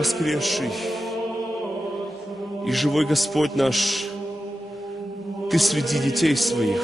воскресший и живой Господь наш, Ты среди детей своих,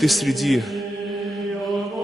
Ты среди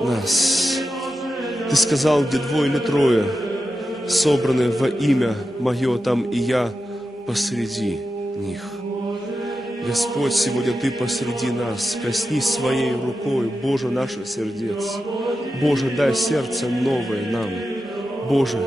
нас. Ты сказал, где двое или трое собраны во имя Мое, там и я посреди них. Господь, сегодня Ты посреди нас. Коснись своей рукой, Боже, наших сердец. Боже, дай сердце новое нам. Боже,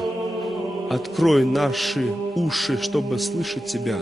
открой наши уши, чтобы слышать Тебя.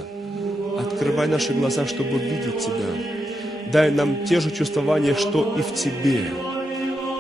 Открывай наши глаза, чтобы видеть Тебя. Дай нам те же чувствования, что и в Тебе.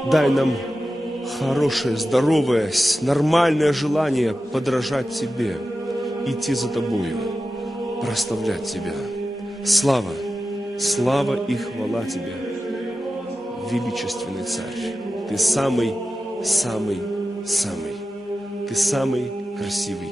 Дай нам хорошее, здоровое, нормальное желание подражать Тебе, идти за Тобою, прославлять Тебя. Слава, слава и хвала Тебе, величественный Царь. Ты самый, самый, самый. Ты самый красивый,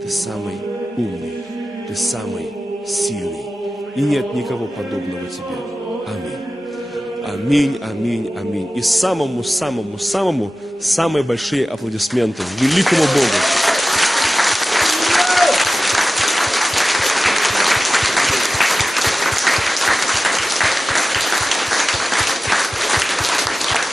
Ты самый умный, Ты самый сильный. И нет никого подобного Тебе. Аминь. Аминь, аминь, аминь. И самому, самому, самому, самые большие аплодисменты великому Богу.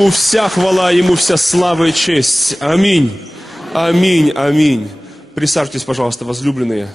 Ему вся хвала, Ему вся слава и честь. Аминь. Аминь, аминь. Присаживайтесь, пожалуйста, возлюбленные,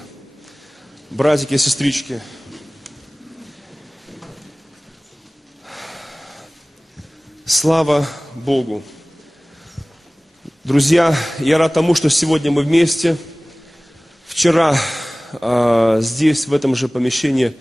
братики и сестрички. Слава Богу. Друзья, я рад тому, что сегодня мы вместе. Вчера э, здесь, в этом же помещении,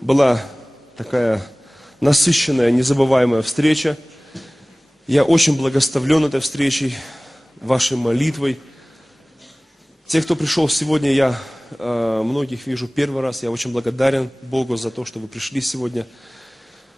была такая насыщенная, незабываемая встреча – я очень благословлен этой встречей, вашей молитвой. Те, кто пришел сегодня, я э, многих вижу первый раз. Я очень благодарен Богу за то, что вы пришли сегодня.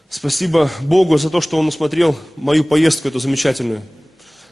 Спасибо Богу за то, что Он усмотрел мою поездку эту замечательную.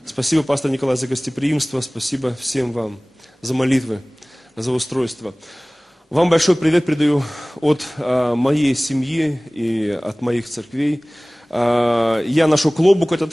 Спасибо, пастор Николай, за гостеприимство. Спасибо всем вам за молитвы, за устройство. Вам большой привет передаю от э, моей семьи и от моих церквей. А, я ношу клобук этот,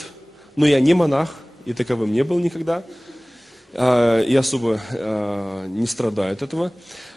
но я не монах, и таковым не был никогда. А, и особо а, не страдаю от этого.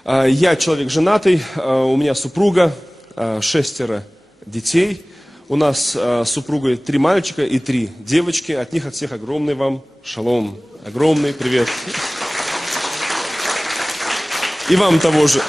Я человек женатый, у меня супруга, шестеро детей. У нас с супругой три мальчика и три девочки. От них от всех огромный вам шалом. Огромный привет. И вам того же.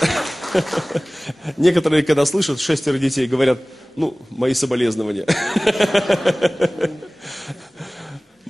Некоторые, когда слышат шестеро детей, говорят, ну, мои соболезнования.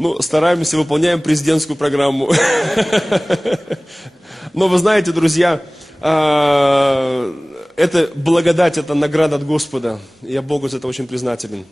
Ну, стараемся, выполняем президентскую программу. Но вы знаете, друзья, а, это благодать, это награда от Господа. Я Богу за это очень признателен.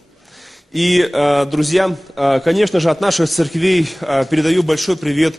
И, а, друзья, а, конечно же, от наших церквей передаю большой привет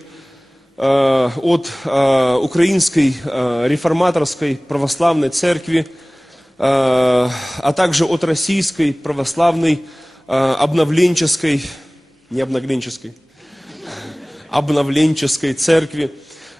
от Украинской реформаторской православной церкви, а также от Российской православной обновленческой, не обновленческой, обновленческой церкви,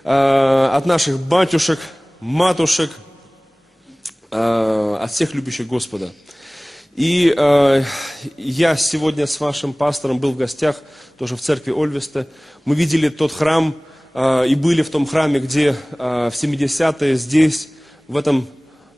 от наших батюшек, матушек, от всех любящих Господа. И э, я сегодня с вашим пастором был в гостях, тоже в церкви Ольвеста. Мы видели тот храм э, и были в том храме, где э, в 70-е здесь, в этом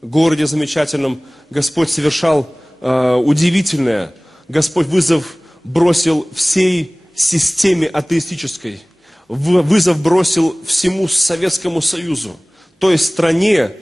городе замечательном, Господь совершал э, удивительное. Господь вызов бросил всей системе атеистической. Вызов бросил всему Советскому Союзу. Той стране,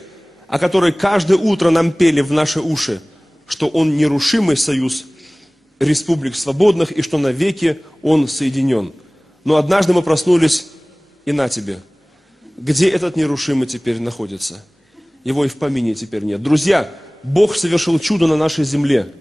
о которой каждое утро нам пели в наши уши, что он нерушимый союз республик свободных и что навеки он соединен. Но однажды мы проснулись, и на тебе. Где этот нерушимый теперь находится? его и в помине теперь нет. Друзья, Бог совершил чудо на нашей земле.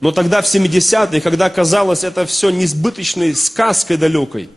Но тогда, в 70-е, когда казалось это все несбыточной сказкой далекой,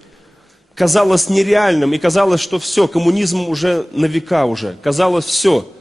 казалось нереальным, и казалось, что все, коммунизм уже на века уже. Казалось, все.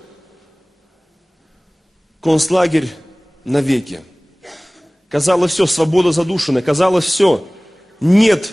Концлагерь навеки. Казалось, все, свобода задушена. Казалось, все, нет,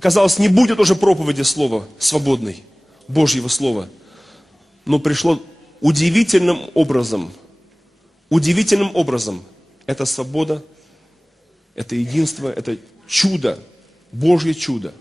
казалось, не будет уже проповеди слова свободной, Божьего слова. Но пришло удивительным образом, удивительным образом, это свобода, это единство, это чудо, Божье чудо.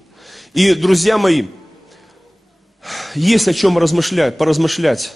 И, друзья мои, есть о чем размышлять, поразмышлять,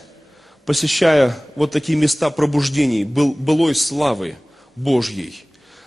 посещая вот такие места пробуждений, был, былой славы Божьей.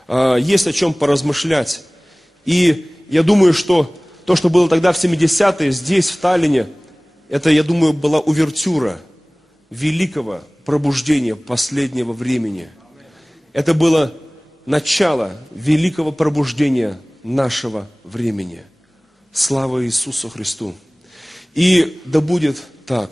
А, есть о чем поразмышлять. И я думаю, что то, что было тогда в 70-е здесь, в Таллине, это, я думаю, была увертюра великого пробуждения последнего времени. Это было начало великого пробуждения нашего времени. Слава Иисусу Христу. И да будет так.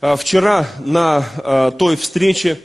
А, вчера на а, той встрече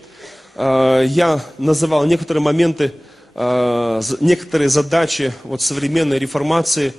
а, я называл некоторые моменты, некоторые задачи вот современной реформации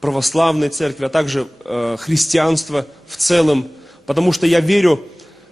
православной церкви, а также христианства в целом, потому что я верю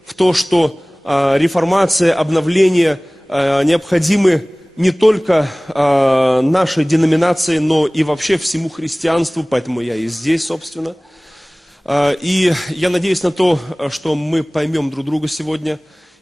в то, что реформация, обновление необходимы не только э, нашей деноминации, но и вообще всему христианству, поэтому я и здесь, собственно. Э, и я надеюсь на то, что мы поймем друг друга сегодня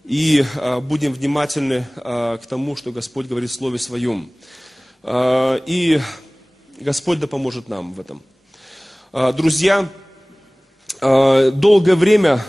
и э, будем внимательны э, к тому, что Господь говорит в Слове Своем. Э, и Господь да поможет нам в этом. Друзья, долгое время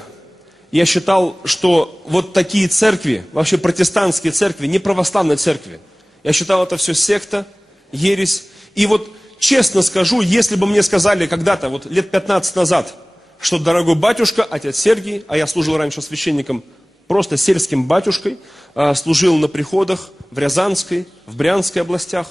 я считал, что вот такие церкви, вообще протестантские церкви, не православные церкви, я считал это все секта, ересь. И вот честно скажу, если бы мне сказали когда-то, вот лет 15 назад, что дорогой батюшка, отец Сергий, а я служил раньше священником, просто сельским батюшкой, а, служил на приходах в Рязанской, в Брянской областях,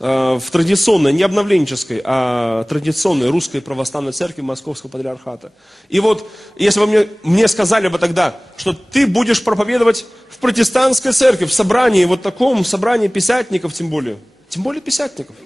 а, в традиционной, не обновленческой, а традиционной русской православной церкви Московского патриархата. И вот, если бы мне, мне сказали бы тогда, что ты будешь проповедовать в протестантской церкви, в собрании, вот таком собрании писятников тем более, тем более писятников.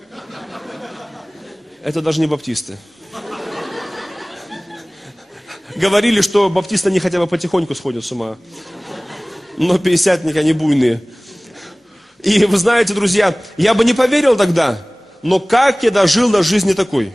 Это даже не баптисты. Говорили, что баптисты они хотя бы потихоньку сходят с ума. Но пятидесятники они буйные. И вы знаете, друзья, я бы не поверил тогда, но как я дожил до жизни такой,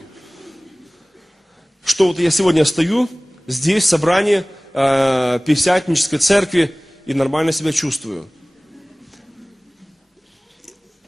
что вот я сегодня стою здесь, в собрании э, Пятидесятнической церкви, и нормально себя чувствую.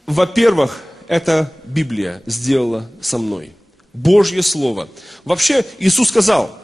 Во-первых, это Библия сделала со мной. Божье Слово. Вообще, Иисус сказал,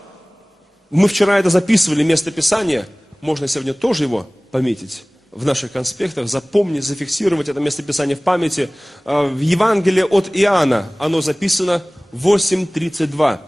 мы вчера это записывали, место Писания, можно сегодня тоже его пометить в наших конспектах, запомнить, зафиксировать это местописание в памяти. А, в Евангелии от Иоанна оно записано 8.32.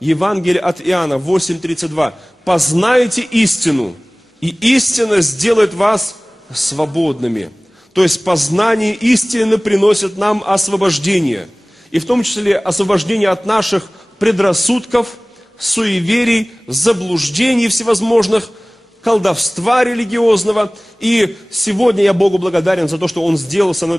Евангелие от Иоанна 8.32. «Познайте истину, и истина сделает вас свободными». То есть познание истины приносит нам освобождение. И в том числе освобождение от наших предрассудков, суеверий, заблуждений всевозможных – колдовства религиозного. И сегодня я Богу благодарен за то, что Он сделал со мной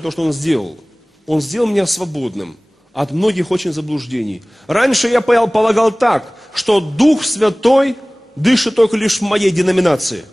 то, что Он сделал. Он сделал меня свободным от многих очень заблуждений. Раньше я полагал так, что Дух Святой дышит только лишь в моей деноминации.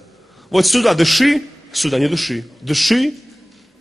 Вот сюда дыши, сюда не дыши. Дыши,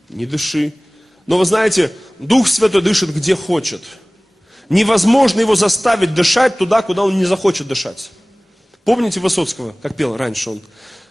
не дыши. Но вы знаете, Дух Святой дышит где хочет. Невозможно его заставить дышать туда, куда он не захочет дышать. Помните Высоцкого, как пел раньше он?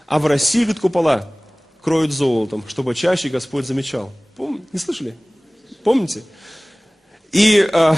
А в России, говорит, купола кроют золотом, чтобы чаще Господь замечал. Пом... Не слышали? Помните? И э,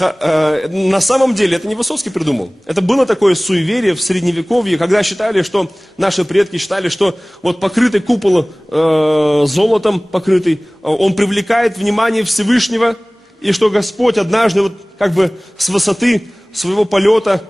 э, на самом деле это не Высоцкий придумал. Это было такое суеверие в Средневековье, когда считали, что наши предки считали, что вот покрытый купол э, золотом, покрытый, он привлекает внимание Всевышнего, и что Господь однажды вот как бы с высоты своего полета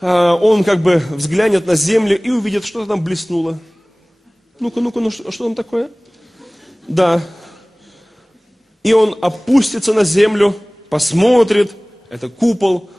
а, он как бы взглянет на землю и увидит, что там блеснуло. Ну-ка, ну-ка, ну что, что там такое? Да. И он опустится на землю, посмотрит, это купол.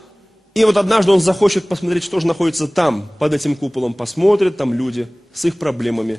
И вот однажды он захочет посмотреть, что же находится там, под этим куполом. Посмотрит, там люди с их проблемами.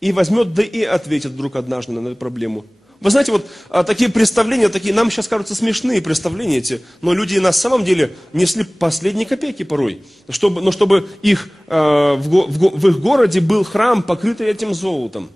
И возьмет, да и ответит вдруг однажды на эту проблему. Вы знаете, вот а, такие представления, такие, нам сейчас кажутся смешные представления эти, но люди на самом деле несли последние копейки порой, чтобы, но чтобы их, а, в, в, в их городе был храм, покрытый этим золотом.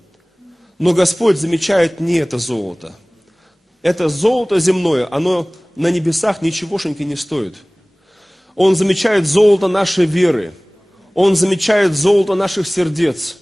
Но Господь замечает не это золото. Это золото земное, оно на небесах ничегошеньки не стоит. Он замечает золото нашей веры. Он замечает золото наших сердец.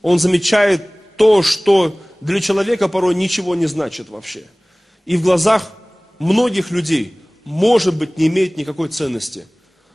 Он замечает то, что для человека порой ничего не значит вообще. И в глазах многих людей, может быть, не имеет никакой ценности.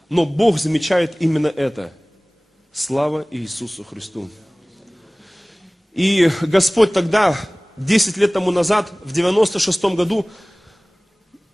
Но Бог замечает именно это. Слава Иисусу Христу. И Господь тогда, 10 лет тому назад, в 96 году,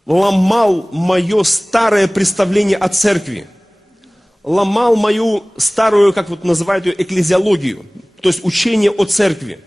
ломал мое старое представление о церкви. Ломал мою старую, как вот называют ее, экклезиологию. То есть учение о церкви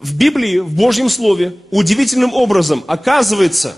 в Библии, в Божьем Слове, удивительным образом, оказывается,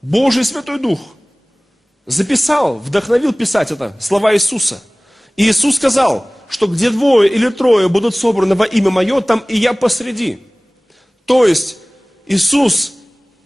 Божий Святой Дух записал, вдохновил писать это, слова Иисуса. И Иисус сказал, что где двое или трое будут собраны во имя Мое, там и я посреди. То есть Иисус,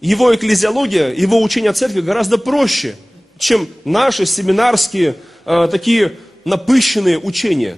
Его экклезиология, Его учение о церкви гораздо проще, чем наши семинарские, э, такие напыщенные учения.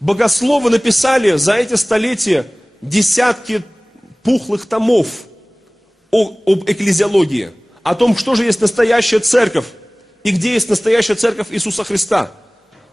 Богословы написали за эти столетия десятки пухлых томов об экклезиологии, о том, что же есть настоящая церковь и где есть настоящая церковь Иисуса Христа.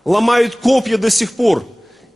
Ломают копья до сих пор.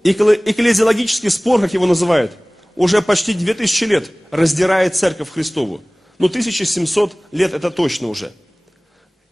Экклезиологический спор, как его называют, уже почти 2000 лет раздирает церковь Христову. Ну, 1700 лет это точно уже.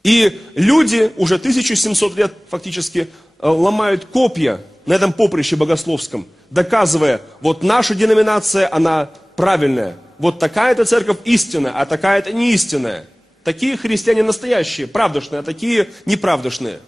И люди уже 1700 лет фактически э, ломают копья на этом поприще богословском, доказывая, вот наша деноминация, она правильная. Вот такая-то церковь истинная, а такая-то не истинная. Такие христиане настоящие, правдушные, а такие неправдушные.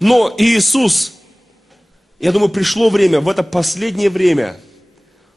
Но Иисус, я думаю, пришло время, в это последнее время,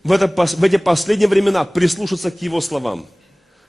в, это, в эти последние времена прислушаться к Его словам.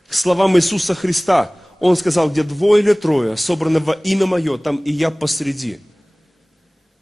К словам Иисуса Христа. Он сказал, где двое или трое собраны во имя Мое, там и я посреди.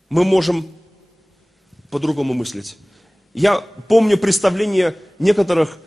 Мы можем по-другому мыслить. Я помню представление некоторых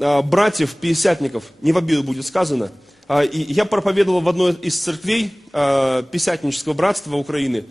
а, братьев, пятидесятников, не в обиду будет сказано, а, и я проповедовал в одной из церквей а, пятидесятнического братства Украины.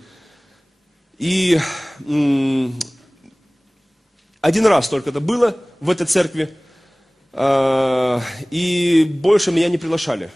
И один раз только это было в этой церкви, а, и больше меня не приглашали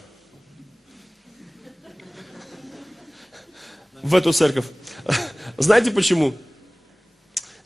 в эту церковь. Знаете почему?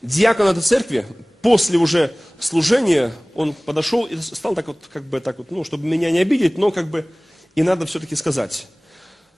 Диакон этой церкви, после уже служения, он подошел и стал так вот, как бы, так вот, ну, чтобы меня не обидеть, но как бы и надо все-таки сказать.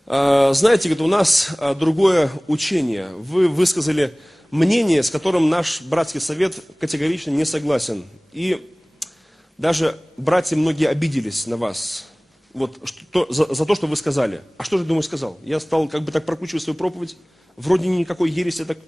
А, знаете, говорит, у нас а, другое учение. Вы высказали мнение, с которым наш братский совет категорично не согласен. И даже братья многие обиделись на вас. Вот, что, за, за то, что вы сказали. А что же, думаю, сказал? Я стал как бы так прокручивать свою проповедь. Вроде никакой ереси так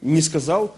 не сказал.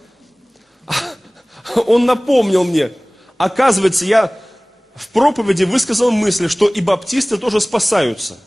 Он напомнил мне, оказывается, я в проповеди высказал мысль, что и баптисты тоже спасаются.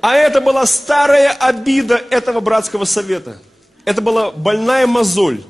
А это была старая обида этого братского совета. Это была больная мозоль,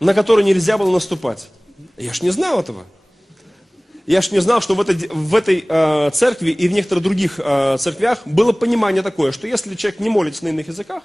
на которую нельзя было наступать. Я ж не знал этого. Я ж не знал, что в этой, в этой э, церкви и в некоторых других э, церквях было понимание такое, что если человек не молится на иных языках,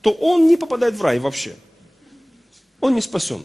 то он не попадает в рай вообще он не спасен.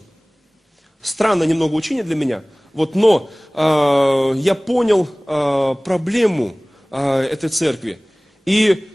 Странно немного учение для меня, вот, но э, я понял э, проблему э, этой церкви. И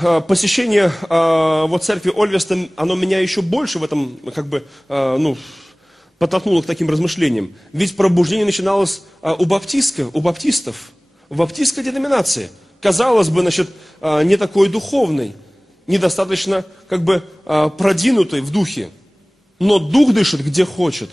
э, посещение э, вот церкви Ольвеста, оно меня еще больше в этом, как бы, э, ну, подтолкнуло к таким размышлениям. Ведь пробуждение начиналось э, у баптистов, у баптистов, в баптистской деноминации. Казалось бы, значит, э, не такой духовной, недостаточно, как бы, э, продвинутой в духе но дух дышит где хочет.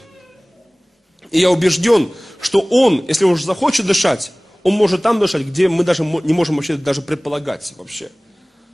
И я убежден, что он, если он захочет дышать, он может там дышать, где мы даже не можем вообще даже предполагать вообще.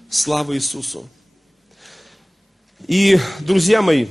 Слава Иисусу. И, друзья мои,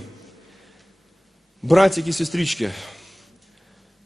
братья и сестрички,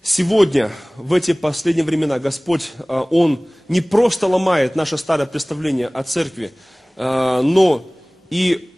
сегодня, в эти последние времена, Господь, а, Он не просто ломает наше старое представление о церкви, а, но и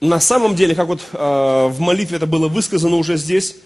на самом деле, как вот э, в молитве это было высказано уже здесь,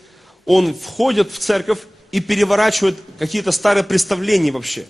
он входит в церковь и переворачивает какие-то старые представления вообще,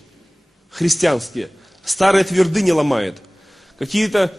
христианские. Старые твердыни ломает. Какие-то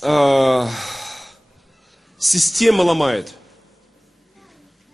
э, системы ломает.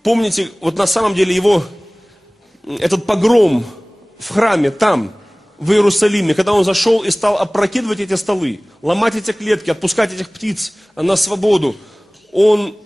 Помните, вот на самом деле его, этот погром в храме там, в Иерусалиме, когда он зашел и стал опрокидывать эти столы, ломать эти клетки, отпускать этих птиц на свободу, он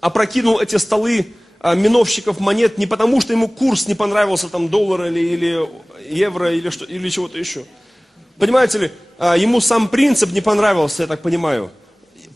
опрокинул эти столы а, миновщиков монет не потому, что ему курс не понравился, там, доллара или, или евро, или, что, или чего-то еще. Понимаете ли, а, ему сам принцип не понравился, я так понимаю.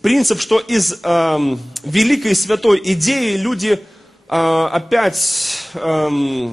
Принцип, что из э, великой святой идеи люди э, опять э,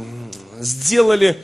сделали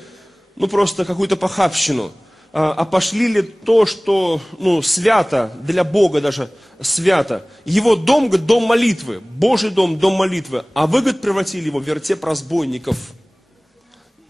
ну просто какую-то похабщину, а, а пошли ли то, что ну, свято, для Бога даже свято. Его дом, говорит, дом молитвы, Божий дом, дом молитвы, а вы, говорит, превратили его в вертеп разбойников.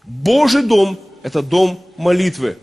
Божий дом – это дом молитвы,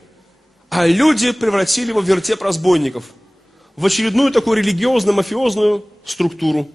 а люди превратили его в вертеп разбойников, в очередную такую религиозную, мафиозную структуру.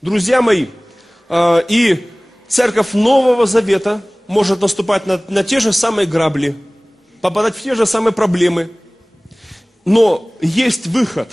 Друзья мои, а, и церковь Нового Завета – может наступать на, на те же самые грабли, попадать в те же самые проблемы. Но есть выход.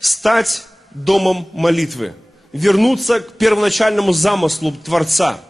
Стать домом молитвы. Вернуться к первоначальному замыслу Творца.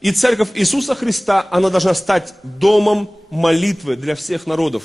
И церковь Иисуса Христа, она должна стать домом молитвы для всех народов.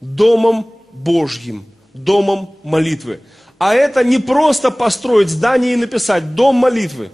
Домом Божьим. Домом молитвы. А это не просто построить здание и написать «Дом молитвы».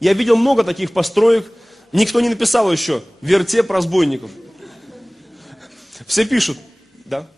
Я видел много таких построек, Никто не написал еще вертеп разбойников. Все пишут, да?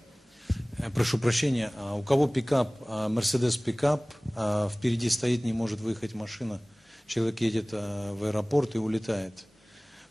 Э, прошу прощения, а у кого пикап, Мерседес пикап, а впереди стоит, не может выехать машина, человек едет а, в аэропорт и улетает.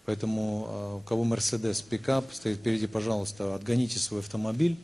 Поэтому у кого Мерседес пикап стоит впереди, пожалуйста, отгоните свой автомобиль.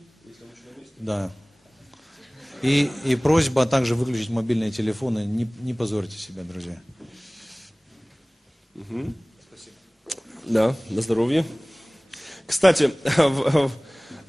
Да. И, и просьба также выключить мобильные телефоны, не, не позорьте себя, друзья. Угу. Да, на здоровье. Кстати,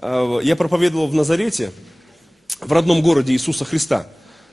я проповедовал в Назарете, в родном городе Иисуса Христа,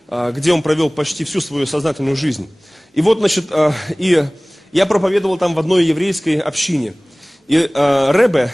а, где он провел почти всю свою сознательную жизнь. И вот, значит, а, и я проповедовал там в одной еврейской общине. И а, Ребе,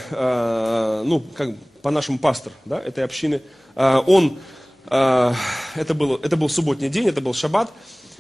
ну, как по-нашему пастор да, этой общины, он, это, был, это был субботний день, это был шаббат,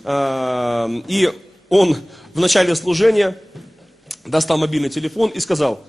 и он в начале служения достал мобильный телефон и сказал,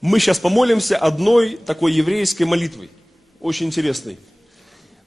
мы сейчас помолимся одной такой еврейской молитвой, очень интересной.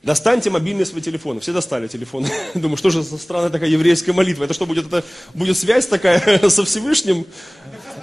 Достаньте мобильные свои телефоны. Все достали телефоны. Думаю, что же за странная такая еврейская молитва? Это что будет? Это будет связь такая со Всевышним?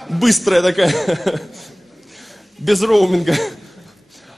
Быстрая такая. Без роуминга.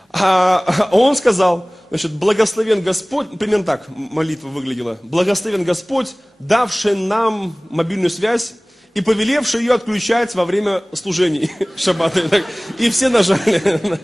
А он сказал, значит, благословен Господь, примерно так молитва выглядела. Благословен Господь, давший нам мобильную связь и повелевший ее отключать во время служений шаббата. И все нажали.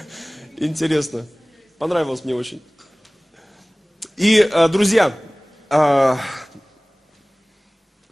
Интересно. Понравилось мне очень. И, э, друзья, э,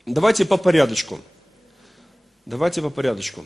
давайте по порядочку. Давайте по порядочку.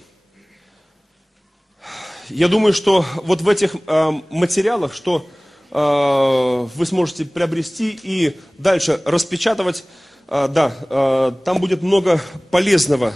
Я думаю, что вот в этих э, материалах, что вы сможете приобрести и дальше распечатывать, а, да, а, там будет много полезного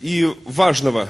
и важного.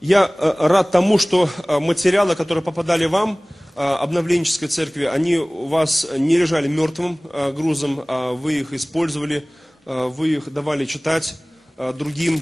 Я а, рад тому, что материалы, которые попадали вам, обновленческой церкви, они у вас не лежали мертвым грузом, а вы их использовали, вы их давали читать другим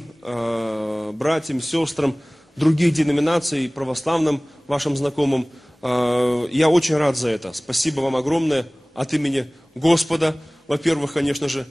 братьям, сестрам, других деноминаций, православным вашим знакомым. Я очень рад за это. Спасибо вам огромное от имени Господа, во-первых, конечно же,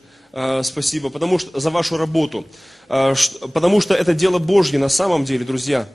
спасибо, потому что за вашу работу, э, потому что это дело Божье на самом деле, друзья.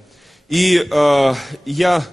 И э, я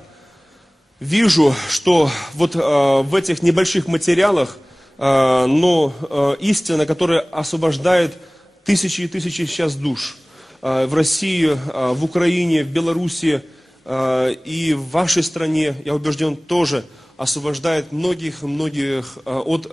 вижу, что вот в этих небольших материалах, но истина, которая освобождает тысячи и тысячи сейчас душ. В России, в Украине, в Белоруссии и в вашей стране, я убежден, тоже освобождает многих-многих от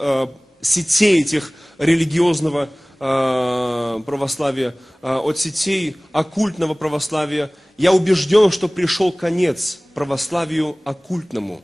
сетей этих религиозного э, православия, э, от сетей оккультного православия. Я убежден, что пришел конец православию оккультному.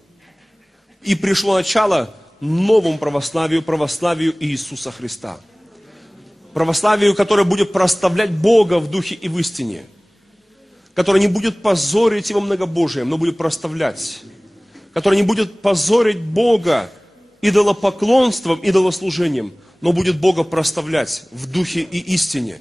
И пришло начало новому православию, православию Иисуса Христа. православию, которое будет проставлять Бога в духе и в истине, которое не будет позорить Его многобожием, но будет проставлять, которое не будет позорить Бога идолопоклонством, идолослужением, но будет Бога проставлять в духе и истине.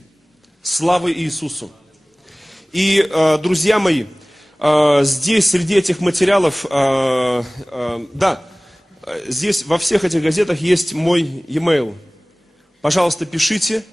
Славы Иисусу! И, э, друзья мои, э, здесь среди этих материалов, э, да, здесь во всех этих газетах есть мой e-mail. Пожалуйста, пишите.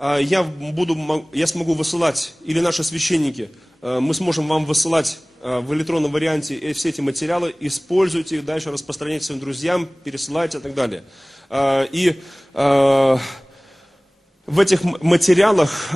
Я, буду, я смогу высылать, или наши священники, мы сможем вам высылать в электронном варианте все эти материалы, используйте их дальше, распространяйте своим друзьям, пересылайте и так далее. И в этих материалах,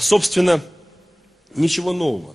собственно, ничего нового.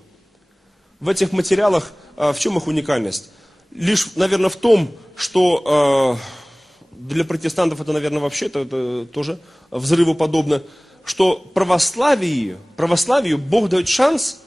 В этих материалах в чем их уникальность? Лишь, наверное, в том, что для протестантов это, наверное, вообще это, это тоже взрыву подобно, что православие, православию Бог дает шанс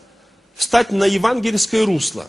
встать на евангельское русло,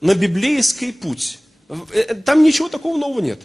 на библейский путь. Э, там ничего такого нового нет.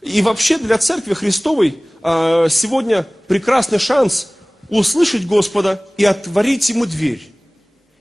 И вообще для Церкви Христовой а, сегодня прекрасный шанс услышать Господа и отворить Ему дверь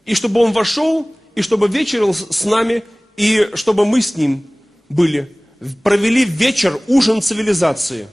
и чтобы Он вошел, и чтобы вечерил с нами, и чтобы мы с Ним были. Провели вечер, ужин цивилизации.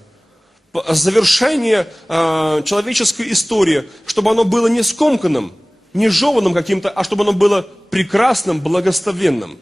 Завершение э, человеческой истории, чтобы оно было не скомканным, не жеванным каким-то, а чтобы оно было прекрасным, благословенным.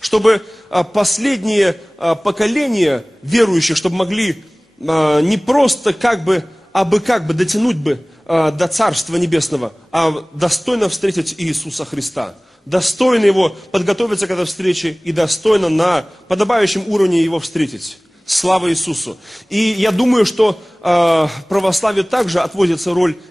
Чтобы э, последние э, поколения верующих, чтобы могли э, не просто как бы, а бы как бы дотянуть бы до Царства Небесного, а достойно встретить Иисуса Христа. Достойно Его подготовиться к этой встрече и достойно на подобающем уровне Его встретить. Слава Иисусу. И я думаю, что э, православию также отводится роль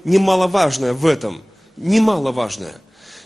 немаловажная в этом. Немаловажная.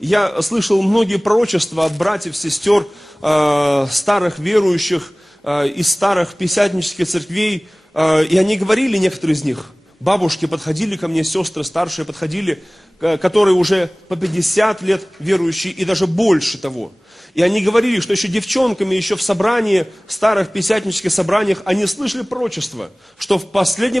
Я слышал многие пророчества от братьев, сестер, э, старых верующих э, из старых писятнических церквей, э, и они говорили, некоторые из них – бабушки подходили ко мне, сестры старшие подходили, которые уже по 50 лет верующие и даже больше того. И они говорили, что еще девчонками, еще в собрании, старых писятнических собраниях, они слышали пророчество, что в последние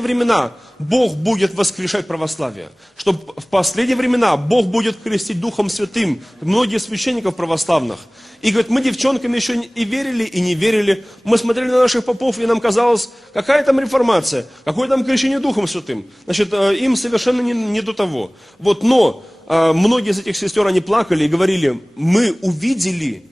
времена Бог будет воскрешать православие, что в последние времена Бог будет крестить Духом Святым многие священников православных. И говорит, мы девчонками еще и верили, и не верили. Мы смотрели на наших попов, и нам казалось, какая там реформация, какое там крещение Духом Святым. Значит, э, им совершенно не, не до того. Вот, но э, многие из этих сестер, они плакали и говорили, мы увидели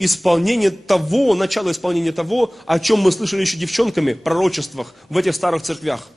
исполнение того, начало исполнения того, о чем мы слышали еще девчонками, пророчествах в этих старых церквях.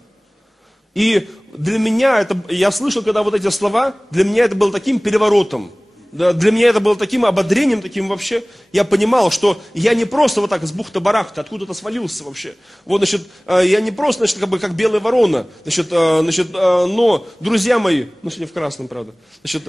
И для меня это, я слышал, когда вот эти слова, для меня это было таким переворотом для меня это было таким ободрением, таким вообще. Я понимал, что я не просто вот так с бухта-барахта, откуда-то свалился вообще. Вот, значит, э, я не просто, значит, как бы как белая ворона. Значит, э, значит, э, но, друзья мои, ну, сегодня в красном, правда. Значит,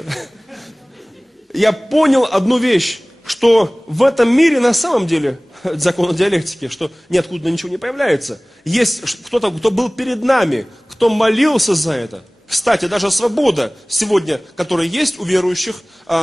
я понял одну вещь, что в этом мире на самом деле закон диалектики, что ниоткуда ничего не появляется. Есть кто-то, кто был перед нами, кто молился за это – кстати, даже свобода сегодня, которая есть у верующих э,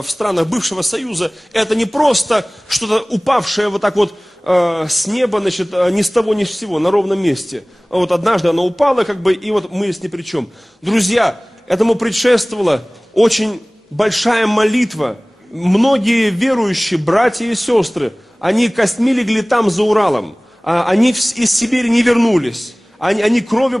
в странах бывшего Союза, это не просто что-то упавшее вот так вот э, с неба, значит, э, ни с того, ни с сего, на ровном месте. Вот однажды оно упало, как бы, и вот мы с ни при чем. Друзья, этому предшествовала очень большая молитва. Многие верующие, братья и сестры, они костьми легли там за Уралом, а они из Сибири не вернулись они, они кровью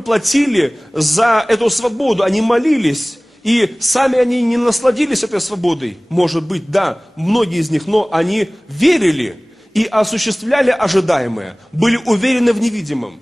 платили за эту свободу, они молились. И сами они не насладились этой свободой, может быть, да, многие из них, но они верили и осуществляли ожидаемое, были уверены в невидимом.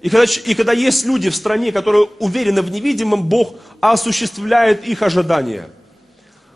И когда, и когда есть люди в стране, которые уверены в невидимом, Бог осуществляет их ожидания.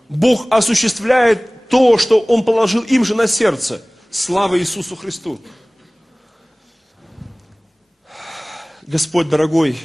Бог осуществляет то, что Он положил им же на сердце. Слава Иисусу Христу! Господь дорогой,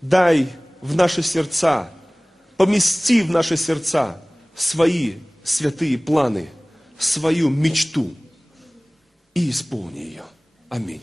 дай в наши сердца, помести в наши сердца свои святые планы, свою мечту и исполни ее. Аминь.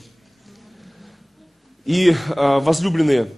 И э, возлюбленные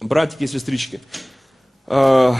братики и сестрички, э,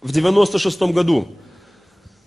в 96 году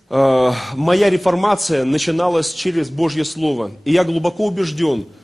э, моя реформация начиналась через Божье Слово. И я глубоко убежден, что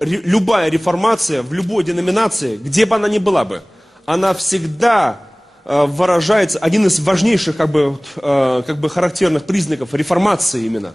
ре- любая реформация в любой деноминации, где бы она ни была бы, она всегда э, выражается, один из важнейших как бы, э, как бы характерных признаков реформации именно,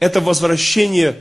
это возвращение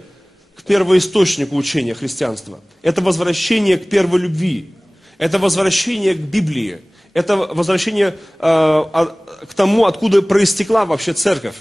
к первоисточнику учения христианства. Это возвращение к первой любви. Это возвращение к Библии. Это возвращение э, а- к тому, откуда проистекла вообще церковь.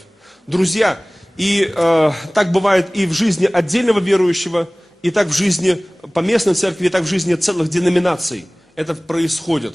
Друзья, и э, так бывает и в жизни отдельного верующего, и так в жизни поместной церкви, и так в жизни целых деноминаций. Это происходит.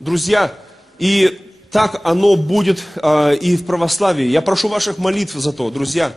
Друзья, и так оно будет э, и в православии. Я прошу ваших молитв за то, друзья.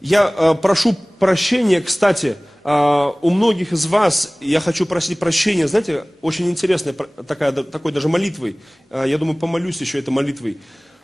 Я э, прошу прощения, кстати, э, у многих из вас, я хочу просить прощения, знаете, очень интересная такая, такой даже молитвой. Э, я думаю, помолюсь еще этой молитвой.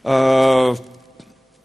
Э,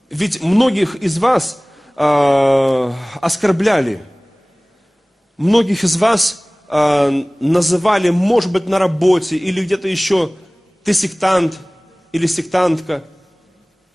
ведь многих из вас э, оскорбляли, многих из вас э, называли, может быть, на работе или где-то еще, ты сектант или сектантка,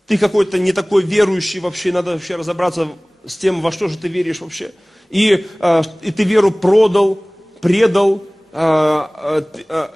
ты какой-то не такой верующий вообще, надо вообще разобраться с тем, во что же ты веришь вообще. И, э, и ты веру продал, предал, э, э,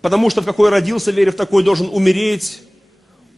потому что в какой родился вере, в такой должен умереть.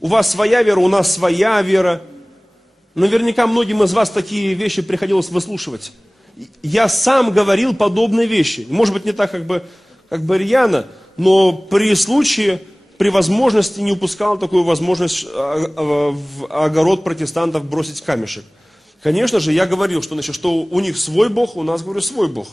У вас своя вера, у нас своя вера. Наверняка многим из вас такие вещи приходилось выслушивать. Я сам говорил подобные вещи. Может быть, не так как бы, как бы рьяно, но при случае, при возможности не упускал такую возможность а, а, в огород протестантов бросить камешек. Конечно же, я говорил, что, значит, что у них свой Бог, у нас, говорю, свой Бог.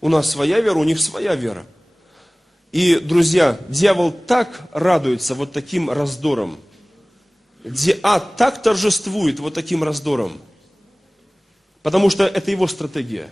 У нас своя вера, у них своя вера. И, друзья, дьявол так радуется вот таким раздором. Ди- Ад так торжествует вот таким раздором. Потому что это его стратегия.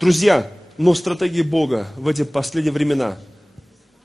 Друзья, но стратегия Бога в эти последние времена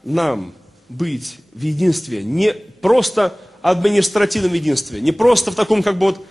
нам быть в единстве, не просто административном единстве, не просто в таком как бы вот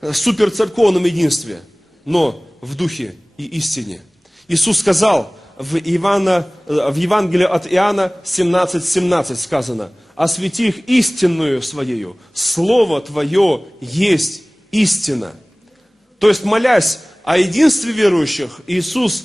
э, суперцерковном единстве, но в духе и истине. Иисус сказал в, Ивана, э, в Евангелии от Иоанна 17:17 17 сказано, «Освети их истинную Своею, Слово Твое есть истина». То есть, молясь о единстве верующих, Иисус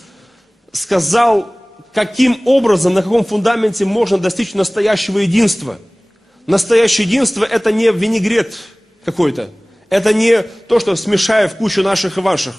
сказал, каким образом, на каком фундаменте можно достичь настоящего единства. Настоящее единство – это не винегрет какой-то. Это не то, что смешая в кучу наших и ваших.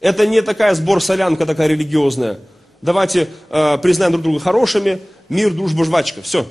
Это не такая сбор-солянка такая религиозная. Давайте э, признаем друг друга хорошими, мир, дружба, жвачка. Все.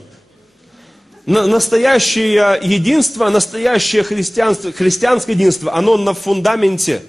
На- настоящее единство, настоящее христианство, христианское единство, оно на фундаменте,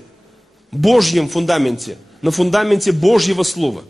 Божьем фундаменте, на фундаменте Божьего Слова.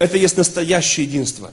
Это есть настоящее единство.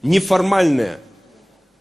Не формальное,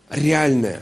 реальное.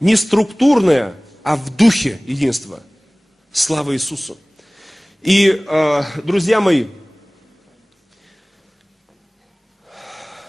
Не структурное, а в духе единство. Слава Иисусу. И, э, друзья мои,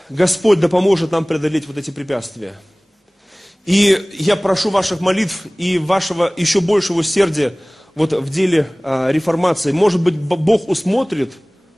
Господь да поможет нам преодолеть вот эти препятствия. И я прошу ваших молитв и вашего еще большего усердия вот в деле а, реформации. Может быть, Бог усмотрит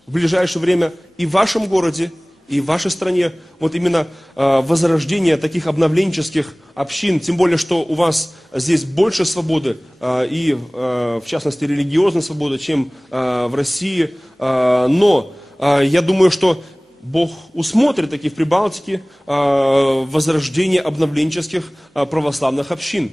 в ближайшее время и в вашем городе, и в вашей стране вот именно а, возрождение таких обновленческих общин. Тем более, что у вас здесь больше свободы, а, и а, в частности религиозной свободы, чем а, в России. А, Но а, я думаю, что Бог усмотрит таки в Прибалтике а, возрождение обновленческих а, православных общин.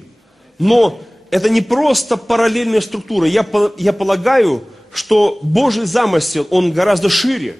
Но это не просто параллельная структура. Я, я полагаю, что Божий замысел, он гораздо шире.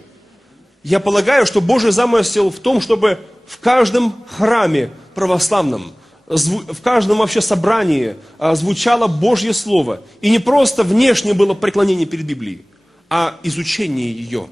Я полагаю, что Божий замысел в том, чтобы в каждом храме православном, в каждом вообще собрании а, звучало Божье Слово. И не просто внешне было преклонение перед Библией, а изучение ее.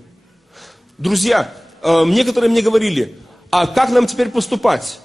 Друзья, некоторые мне говорили, а как нам теперь поступать?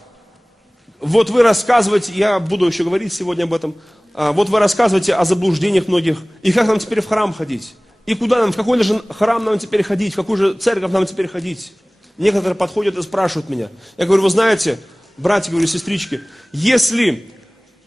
Вот вы рассказываете, я буду еще говорить сегодня об этом, а, вот вы рассказываете о заблуждениях многих, и как нам теперь в храм ходить? И куда нам, в какой же храм нам теперь ходить, в какую же церковь нам теперь ходить? Некоторые подходят и спрашивают меня. Я говорю, вы знаете, братья, говорю, сестрички, если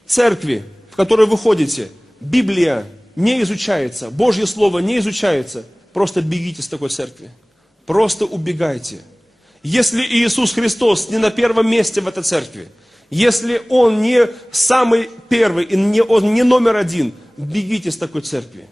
церкви, в которые вы ходите, Библия не изучается, Божье Слово не изучается, просто бегите с такой церкви. Просто убегайте. Если Иисус Христос не на первом месте в этой церкви, если Он не самый первый, и Он не номер один, бегите с такой церкви.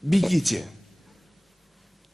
Бегите.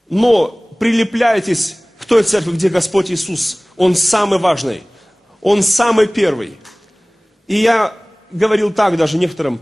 но прилепляйтесь к той церкви, где Господь Иисус. Он самый важный. Он самый первый. И я говорил так даже некоторым,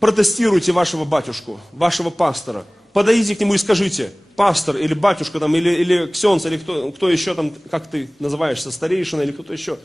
протестируйте вашего батюшку, вашего пастора. Подойдите к нему и скажите, пастор или батюшка там, или, или ксенц, или кто, кто еще там, как ты называешься, старейшина или кто-то еще.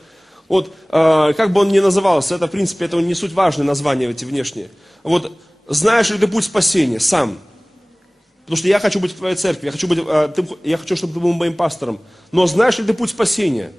Вот, э, как бы он ни назывался, это, в принципе, это не суть важное название эти внешние. Вот, знаешь ли ты путь спасения сам? Потому что я хочу быть в твоей церкви, я хочу, быть, э, ты, я хочу, чтобы ты был моим пастором. Но знаешь ли ты путь спасения?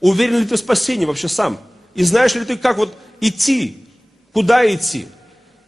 Уверен ли ты в спасении вообще сам? И знаешь ли ты, как вот идти? Куда идти?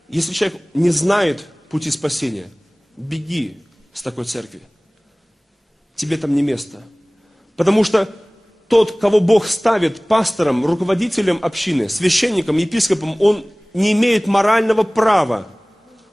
Если человек не знает пути спасения, беги с такой церкви. Тебе там не место. Потому что тот, кого Бог ставит пастором, руководителем общины, священником, епископом, он не имеет морального права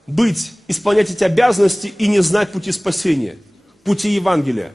быть, исполнять эти обязанности и не знать пути спасения, пути Евангелия.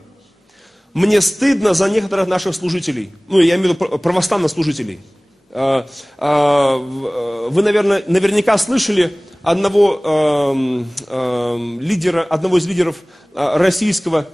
Мне стыдно за некоторых наших служителей, ну, я имею в виду православных служителей. А, а, вы, наверное, наверняка слышали одного эм, эм, лидера, одного из лидеров э, российского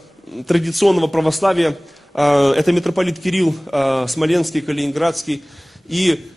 традиционного православия, э, это митрополит Кирилл э, Смоленский, Калининградский. И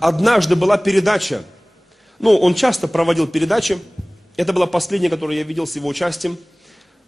однажды была передача, ну, он часто проводил передачи, это была последняя, которую я видел с его участием.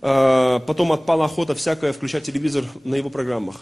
Потом отпала охота всякая включать телевизор на его программах.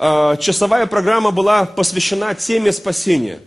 Часовая программа была посвящена теме спасения.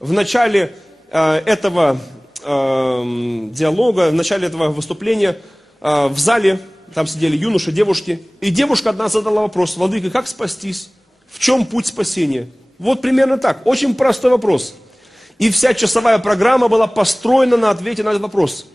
В начале этого диалога, в начале этого выступления в зале, там сидели юноши, девушки, и девушка одна задала вопрос, Владыка, как спастись? В чем путь спасения? Вот примерно так, очень простой вопрос. И вся часовая программа была построена на ответе на этот вопрос.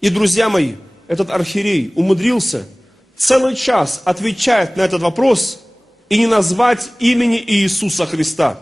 И, друзья мои, этот архиерей умудрился целый час отвечать на этот вопрос и не назвать имени Иисуса Христа.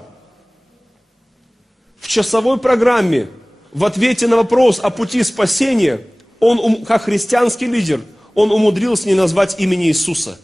В часовой программе, в ответе на вопрос о пути спасения, он, как христианский лидер, он умудрился не назвать имени Иисуса.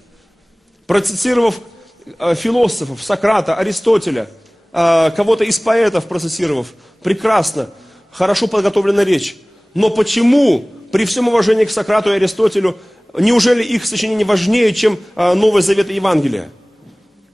Процитировав э, философов, Сократа, Аристотеля, э, кого-то из поэтов процитировав, прекрасно, хорошо подготовлена речь. Но почему, при всем уважении к Сократу и Аристотелю, неужели их сочинение важнее, чем э, Новый Завет и Евангелие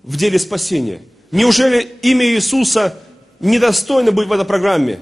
в деле спасения? Неужели имя Иисуса недостойно быть в этой программе?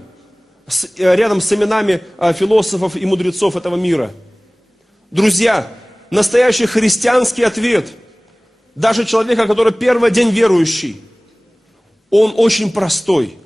рядом с именами философов и мудрецов этого мира. Друзья, настоящий христианский ответ, даже человека, который первый день верующий, он очень простой.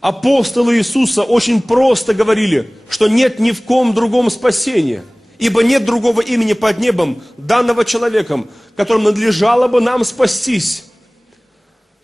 Апостолы Иисуса очень просто говорили, что нет ни в ком другом спасения, ибо нет другого имени под небом, данного человеком, которым надлежало бы нам спастись.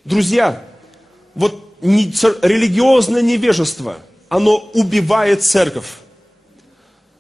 Друзья, вот религиозное невежество, оно убивает церковь.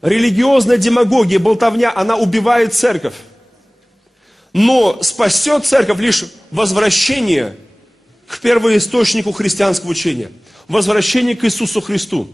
Религиозная демагогия, болтовня, она убивает церковь. Но спасет церковь лишь возвращение к первоисточнику христианского учения. Возвращение к Иисусу Христу.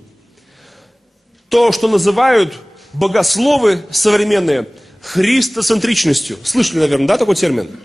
То, что называют богословы современные христоцентричностью. Слышали, наверное, да, такой термин?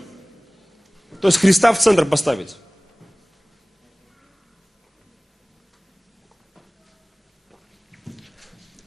То есть Христа в центр поставить.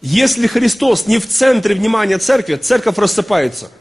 Если Христос не в центре внимания церкви, церковь рассыпается.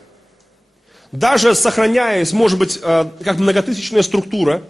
Даже сохраняясь, может быть, э, как многотысячная структура,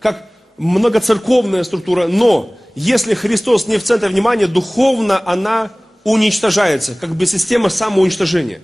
как многоцерковная структура, но если Христос не в центре внимания, духовно она уничтожается, как бы система самоуничтожения.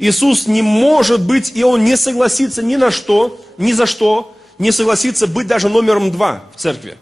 Иисус не может быть, и Он не согласится ни на что, ни за что, не согласится быть даже номером два в церкви.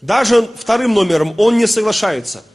Даже вторым номером Он не соглашается –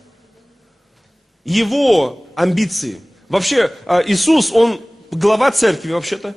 его амбиции. Вообще, а, Иисус, он глава церкви вообще-то.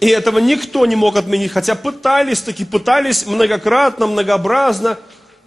И этого никто не мог отменить, хотя пытались, таки пытались многократно, многообразно.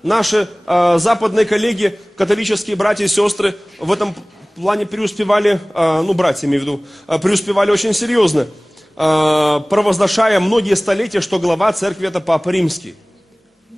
Наши э, западные коллеги, католические братья и сестры в этом плане преуспевали, э, ну, братья имею в виду, э, преуспевали очень серьезно, э, провозглашая многие столетия, что глава церкви это Папа Римский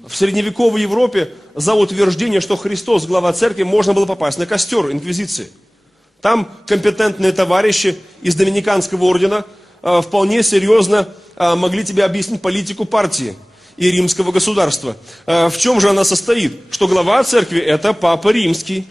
в средневековой Европе за утверждение, что Христос, глава церкви, можно было попасть на костер инквизиции. Там компетентные товарищи из Доминиканского ордена вполне серьезно могли тебе объяснить политику партии и римского государства. В чем же она состоит? Что глава церкви это Папа Римский.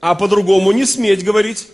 А по-другому не сметь говорить.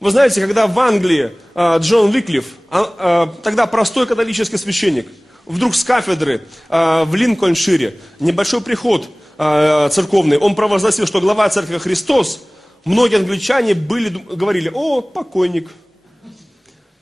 Вы знаете, когда в Англии э, Джон Виклиф, э, тогда простой католический священник, вдруг с кафедры в Линкольншире, небольшой приход церковный, он провозгласил, что глава церкви Христос, многие англичане были, говорили, о, покойник.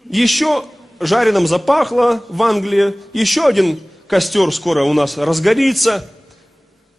Еще жареным запахло в Англии, еще один костер скоро у нас разгорится.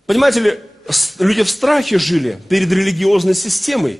Понимаете ли, люди в страхе жили перед религиозной системой,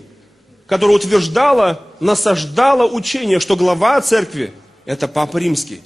которая утверждала, насаждала учение, что глава церкви – это Папа Римский,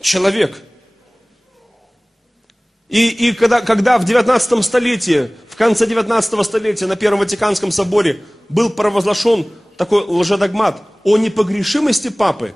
человек. И, и когда, когда в 19 столетии, в конце 19 столетия на Первом Ватиканском соборе был провозглашен такой лжедогмат о непогрешимости Папы,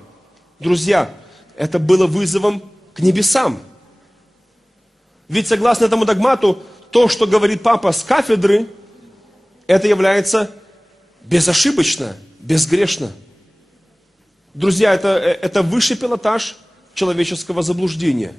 друзья, это было вызовом к небесам. Ведь согласно этому догмату, то, что говорит папа с кафедры, это является безошибочно, безгрешно. Друзья, это, это высший пилотаж человеческого заблуждения.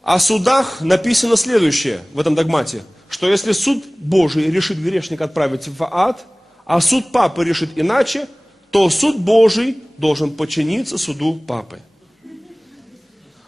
О судах написано следующее в этом догмате, что если суд Божий решит грешника отправить в ад, а суд папы решит иначе, то суд Божий должен подчиниться суду папы.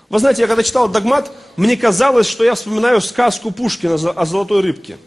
Вы знаете, я когда читал догмат, мне казалось, что я вспоминаю сказку Пушкина о золотой рыбке.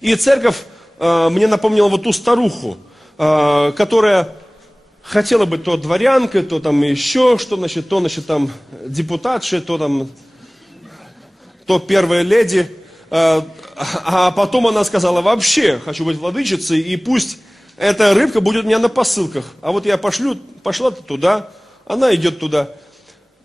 И церковь э, мне напомнила вот ту старуху, э, которая хотела быть то дворянкой, то там еще что, значит, то, значит, там депутатшей, то там, то первая леди. Э, а потом она сказала, вообще хочу быть владычицей, и пусть эта рыбка будет у меня на посылках. А вот я пошлю, пошла туда, она идет туда.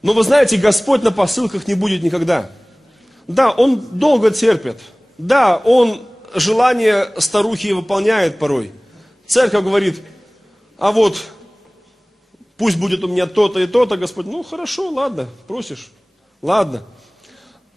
Но вы знаете, Господь на посылках не будет никогда. Да, Он долго терпит. Да, Он желание старухи выполняет порой. Церковь говорит, а вот пусть будет у меня то-то и то-то, Господь, ну хорошо, ладно, просишь, ладно.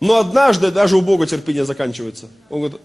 Но однажды даже у Бога терпение заканчивается. Он говорит,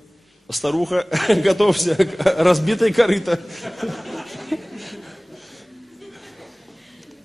старуха, готовься, разбитая корыто.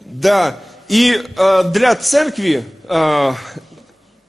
Да, и э, для церкви э,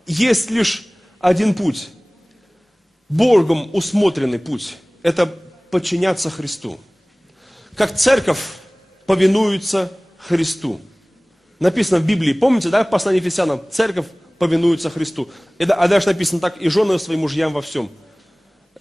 есть лишь один путь, Богом усмотренный путь. Это подчиняться Христу. Как церковь повинуется Христу. Написано в Библии, помните, да, послание Ефесянам, церковь повинуется Христу. А дальше написано так, и жены своим мужьям во всем.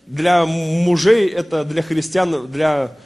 Для мужей это, для христиан, для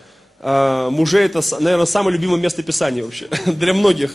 мужей это, наверное, самое любимое место Писания вообще. Для многих.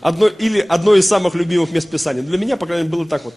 Одно, или одно из самых любимых мест Писания. Для меня, по крайней мере, было так вот.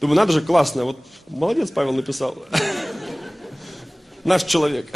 Думаю, надо же, классно. Вот молодец, Павел написал. Наш человек.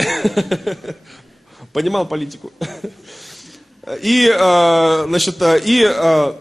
Понимал политику. И, э, значит, э, и э,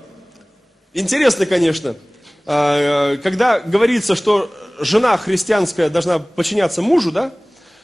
интересно, конечно, когда говорится, что жена христианская должна подчиняться мужу, да,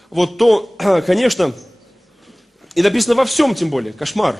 вот то, конечно, и написано во всем тем более, кошмар.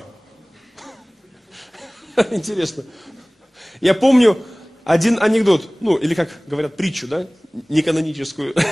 Интересно. Я помню один анекдот, ну, или как говорят, притчу, да, неканоническую.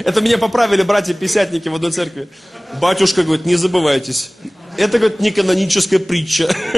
Это меня поправили братья-писятники в одной церкви. Батюшка говорит, не забывайтесь. Это, говорит, не каноническая притча.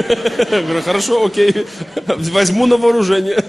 Я говорю, хорошо, окей, возьму на вооружение.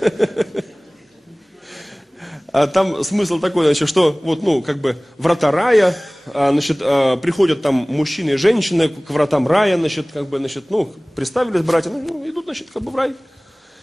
А там смысл такой, значит, что вот, ну, как бы врата рая, а, значит, а, приходят там мужчины и женщины к вратам рая, значит, как бы, значит, ну, представились братья, ну, идут, значит, как бы в рай.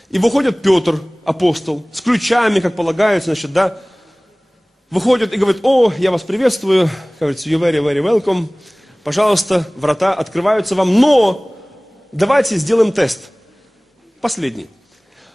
И выходит Петр, апостол, с ключами, как полагается, значит, да, выходит и говорит, о, я вас приветствую, говорится, you very, very welcome, пожалуйста, врата открываются вам, но давайте сделаем тест. Последний.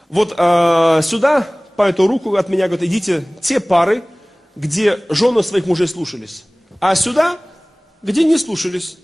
Вот а, сюда, по эту руку от меня, говорит, идите те пары, где жены своих мужей слушались. А сюда, где не слушались.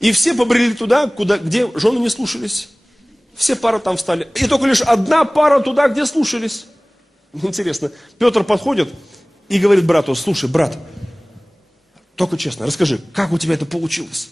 И все побрели туда, куда, где жены не слушались. Все пары там встали. И только лишь одна пара туда, где слушались. Интересно. Петр подходит и говорит брату, слушай, брат, только честно, расскажи, как у тебя это получилось?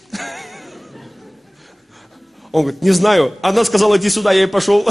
Он говорит, не знаю. Она сказала, иди сюда, я и пошел.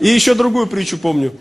И еще другую притчу помню.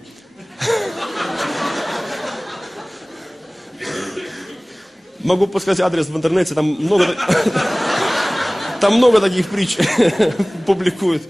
Могу подсказать адрес в интернете, там много, там много таких притч публикуют.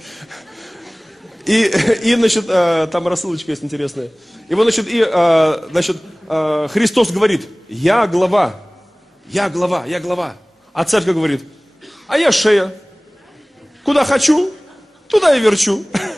И, и, значит, э, там рассылочка есть интересная. И вот, значит, и, э, значит, э, Христос говорит, я глава, я глава, я глава. А церковь говорит, а я шея. Куда хочу, туда и верчу.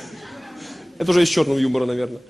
Это уже из черного юмора, наверное.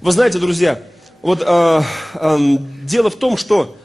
Вы знаете, друзья, вот э, э, дело в том, что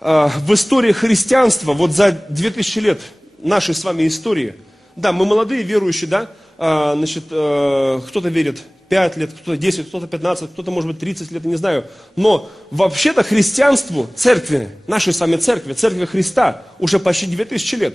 э, в истории христианства, вот за 2000 лет нашей с вами истории, да, мы молодые верующие, да, э, значит, э, кто-то верит 5 лет, кто-то 10, кто-то 15, кто-то, может быть, 30 лет, не знаю. Но вообще-то христианству, церкви, нашей с вами церкви, церкви Христа уже почти 2000 лет.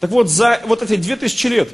Так вот, за вот эти 2000 лет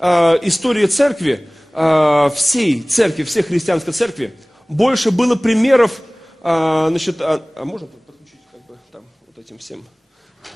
э, истории церкви, э, всей церкви, всей христианской церкви, больше было примеров, а, значит, а, а можно подключить как бы там вот этим всем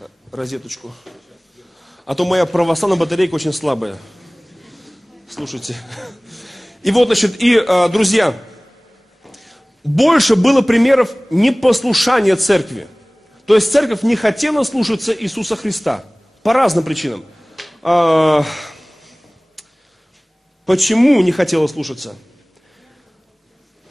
а, розеточку? А то моя православная батарейка очень слабая. Слушайте. И вот, значит, и, а, друзья, больше было примеров непослушания церкви. То есть церковь не хотела слушаться Иисуса Христа. По разным причинам. Почему не хотела слушаться?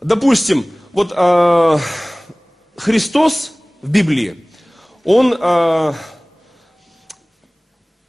Допустим, вот э, Христос в Библии, Он э,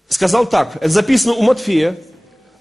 сказал так, это записано у Матфея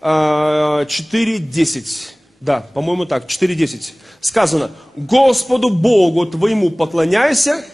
э, 4.10, да, по-моему так, 4.10. Сказано, Господу Богу твоему поклоняйся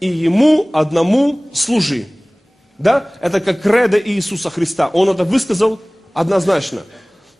и Ему одному служи. Да? Это как кредо Иисуса Христа. Он это высказал однозначно.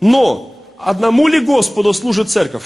Но одному ли Господу служит церковь?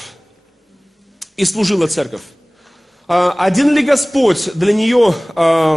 и служила церковь. А, один ли Господь для нее а,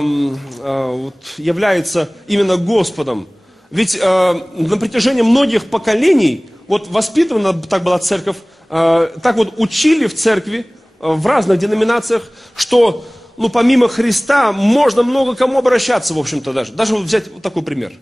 является именно Господом? Ведь а, на протяжении многих поколений, вот воспитана так была церковь, так вот учили в церкви, в разных деноминациях, что ну, помимо Христа можно много кому обращаться, в общем-то, даже. Даже вот взять вот такой пример.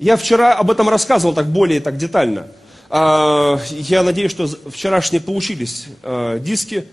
Я вчера об этом рассказывал так более так детально. Я надеюсь, что вчерашние получились диски.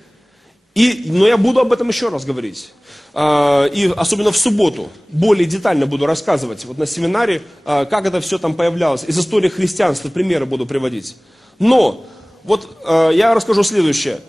И, но я буду об этом еще раз говорить. А, и особенно в субботу более детально буду рассказывать вот на семинаре, а, как это все там появлялось. Из истории христианства примеры буду приводить. Но вот а, я расскажу следующее.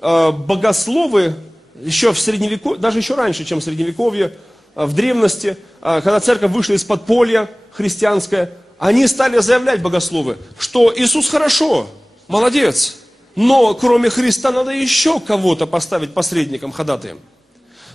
Богословы еще в средневековье, даже еще раньше, чем в средневековье, в древности, когда церковь вышла из подполья христианское, они стали заявлять богословы, что Иисус хорошо, молодец, но кроме Христа надо еще кого-то поставить посредником, ходатаем.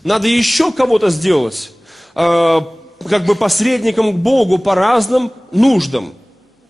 Надо еще кого-то сделать, э, как бы посредником к Богу по разным нуждам.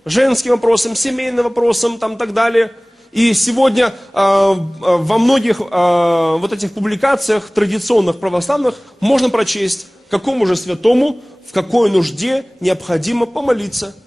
Женским вопросам, семейным вопросам, там так далее. И сегодня э, во многих э, вот этих публикациях традиционных православных можно прочесть, какому же святому, в какой нужде необходимо помолиться –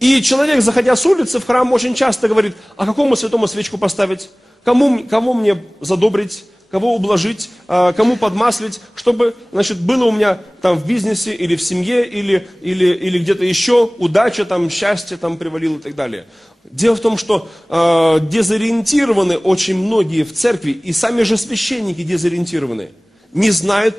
и человек, заходя с улицы в храм, очень часто говорит, а какому святому свечку поставить? Кому, кого мне задобрить? Кого ублажить? А, кому подмаслить? Чтобы, значит, было у меня там в бизнесе или в семье, или, или, или где-то еще удача, там, счастье там привалило и так далее. Дело в том, что э, дезориентированы очень многие в церкви, и сами же священники дезориентированы, не знают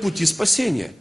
пути спасения.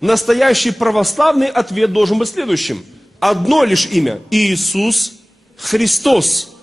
Настоящий православный ответ должен быть следующим – одно лишь имя – Иисус Христос.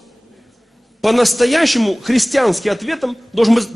По-настоящему христианский ответом должен быть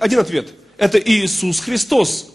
один ответ. Это Иисус Христос.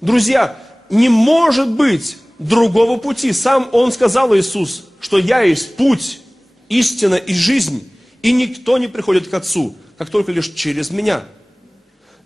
Друзья, не может быть другого пути. Сам Он сказал, Иисус, что я есть путь, истина и жизнь. И никто не приходит к Отцу, как только лишь через меня.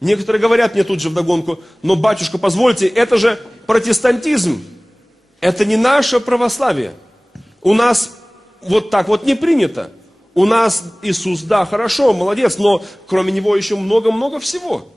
Некоторые говорят мне тут же вдогонку, но, батюшка, позвольте, это же протестантизм. Это не наше православие. У нас вот так вот не принято. У нас Иисус, да, хорошо, молодец, но кроме Него еще много-много всего.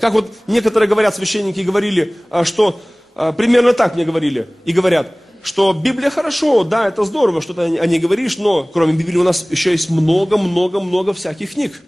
Как вот некоторые говорят, священники говорили, а, что, а, примерно так мне говорили, и говорят, что Библия хорошо, да, это здорово, что ты о ней говоришь, но кроме Библии у нас еще есть много-много-много всяких книг.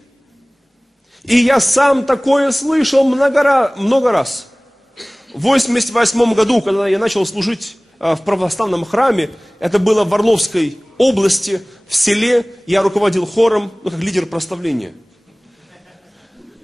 И я сам такое слышал много, много раз. В 88 году, когда я начал служить а, в православном храме, это было в Орловской области, в селе, я руководил хором, ну, как лидер прославления.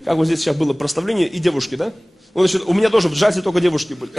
Как вот здесь сейчас было прославление, и девушки, да? Ну, значит, у меня тоже в джазе только девушки были.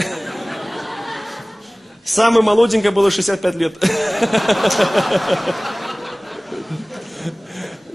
Самой молоденькой было 65 лет.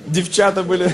Девчата были.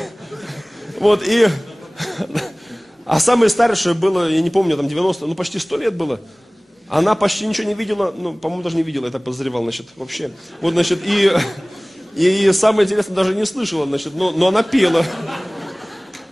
Вот, и... А самое старшее было, я не помню, там 90, ну почти 100 лет было. Она почти ничего не видела, ну, по-моему, даже не видела, это подозревал, значит, вообще. Вот, значит, и, и, самое интересное, даже не слышала, значит, но, но она пела.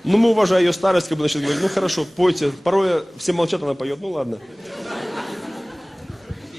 Ну, мы, уважая ее старость, как бы, значит, говорим, ну, хорошо, пойте. Порой все молчат, она поет, ну, ладно.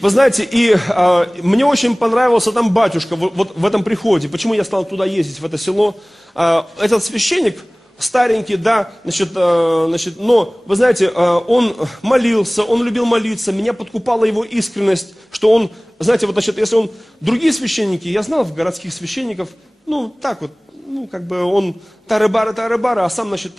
Вы знаете, и э, мне очень понравился там батюшка, вот, вот в этом приходе. Почему я стал туда ездить, в это село? Э, этот священник, старенький, да, значит, э, значит, но, вы знаете, э, он молился, он любил молиться, меня подкупала его искренность, что он, знаете, вот, значит, если он, другие священники, я знал в городских священников, ну, так вот, ну, как бы он тарыбара, а сам, значит,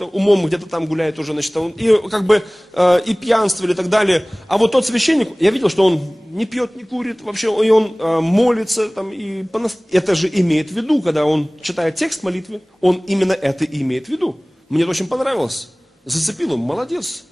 умом где-то там гуляет уже, значит, он, и как бы, э, и пьянствовали и так далее. А вот тот священник, я видел, что он не пьет, не курит, вообще, и он э, молится, там, и это же имеет в виду, когда он читает текст молитвы, он именно это имеет в виду. Мне это очень понравилось. Зацепил он, молодец.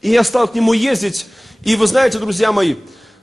И я стал к нему ездить, и вы знаете, друзья мои,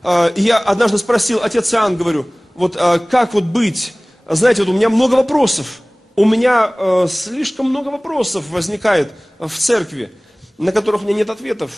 э, я однажды спросил, отец Иоанн, говорю, вот э, как вот быть, знаете, вот у меня много вопросов, у меня э, слишком много вопросов возникает в церкви, на которых у меня нет ответов.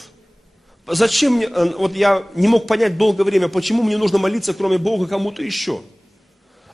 Зачем мне, э, вот я не мог понять долгое время, почему мне нужно молиться, кроме Бога, кому-то еще.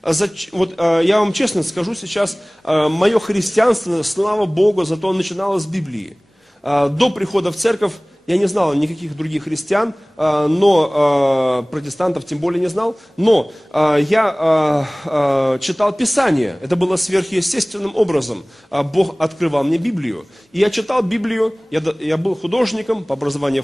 А зач, вот э, я вам честно скажу сейчас, э, мое христианство, слава Богу, зато начиналось с Библии. Э, до прихода в церковь я не знал никаких других христиан, а, но а, протестантов тем более не знал. Но а, я читал Писание. Это было сверхъестественным образом. Бог открывал мне Библию. И я читал Библию. Я, был художником, по образованию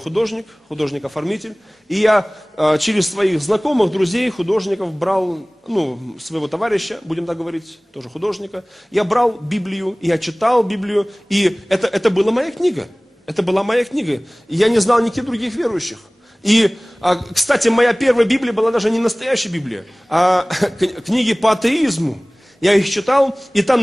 художник, художник-оформитель. И я через своих знакомых, друзей, художников брал, ну, своего товарища, будем так говорить, тоже художника. Я брал Библию, я читал Библию. И это, это была моя книга. Это была моя книга. И я не знал никаких других верующих. И, а, кстати, моя первая Библия была даже не настоящая Библия, а книги по атеизму. Я их читал, и там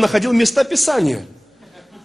находил места Писания.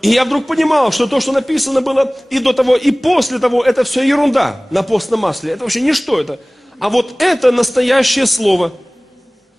И я вдруг понимал, что то, что написано было и до того, и после того, это все ерунда на постном масле. Это вообще ничто это. А вот это настоящее слово.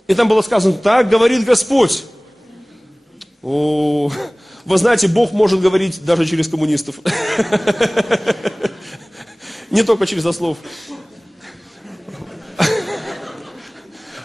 И там было сказано, так говорит Господь. О, вы знаете, Бог может говорить даже через коммунистов. Не только через ослов.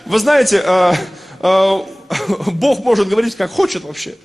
Вы знаете, а, а, Бог может говорить как хочет вообще.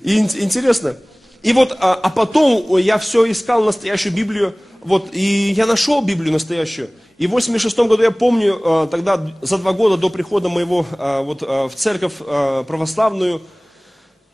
И интересно. И вот, а, а потом я все искал настоящую Библию, вот, и я нашел Библию настоящую. И в 86 году, я помню, тогда, за два года до прихода моего вот, в церковь православную, а,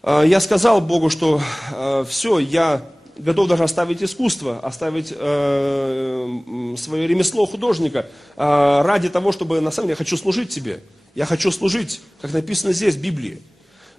я сказал Богу, что а, все, я готов даже оставить искусство, оставить э, свое ремесло художника э, ради того, чтобы, на самом деле, я хочу служить тебе. Я хочу служить, как написано здесь, в Библии.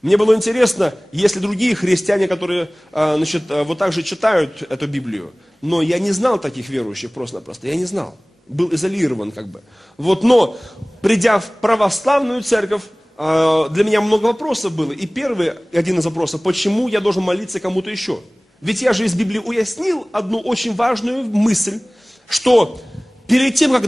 Мне было интересно, если другие христиане, которые значит, вот так же читают эту Библию, но я не знал таких верующих просто-напросто, я не знал. Был изолирован как бы. Вот, но, придя в православную церковь, а, для меня много вопросов было. И первый, один из вопросов, почему я должен молиться кому-то еще? Ведь я же из Библии уяснил одну очень важную мысль, что перед тем, как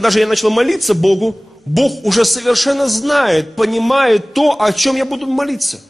даже я начал молиться Богу, Бог уже совершенно знает, понимает то, о чем я буду молиться.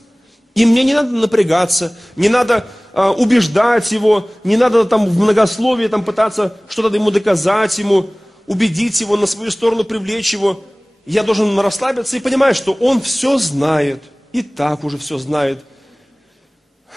И мне не надо напрягаться, не надо э, убеждать его, не надо там в многословии там, пытаться что-то ему доказать ему, убедить его на свою сторону, привлечь его я должен расслабиться и понимать, что он все знает. И так уже все знает.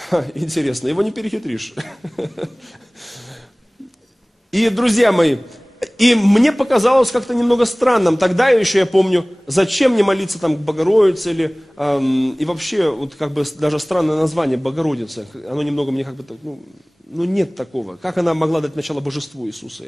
Ха, интересно, его не перехитришь. И, друзья мои, и мне показалось как-то немного странным. Тогда еще я помню, зачем мне молиться там к Богородице или эм, и вообще вот как бы даже странное название Богородица. Оно немного мне как бы ну, ну нет такого. Как она могла дать начало Божеству Иисуса?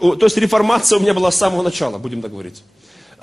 То есть реформация у меня была с самого начала, будем так говорить.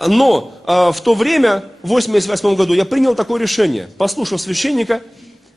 Но э, в то время, в 88 году, я принял такое решение. Послушав священника,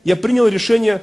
я принял решение,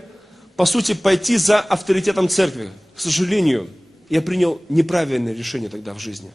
по сути, пойти за авторитетом церкви. К сожалению, я принял неправильное решение тогда в жизни.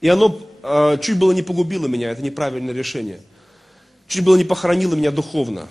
И оно э, чуть было не погубило меня, это неправильное решение. Чуть было не похоронило меня духовно.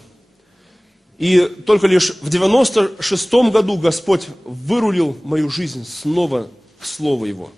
И только лишь в 96 году Господь вырулил мою жизнь снова в Слово Его,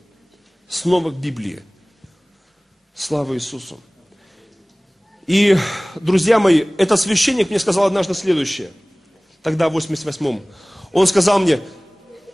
снова к Библии. Слава Иисусу. И, друзья мои, этот священник мне сказал однажды следующее, тогда в 88-м. Он сказал мне,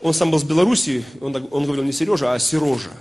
он сам был с Белоруссии, он, он говорил не Сережа, а Сережа.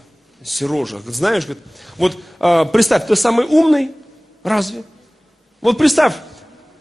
Сережа, знаешь, говорит, вот э, представь, ты самый умный, разве? Вот представь,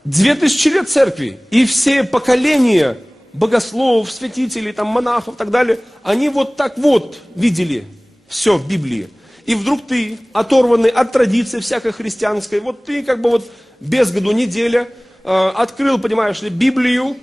две тысячи лет церкви, и все поколения богословов, святителей, там, монахов и так далее, они вот так вот видели все в Библии. И вдруг ты, оторванный от традиции всякой христианской, вот ты как бы вот без году неделя, э, открыл, понимаешь ли, Библию,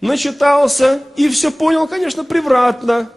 начитался и все понял, конечно, превратно.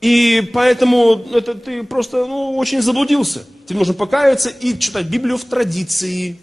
И поэтому это ты просто ну, очень заблудился. Тебе нужно покаяться и читать Библию в традиции.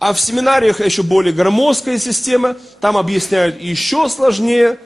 А в семинариях еще более громоздкая система, там объясняют еще сложнее.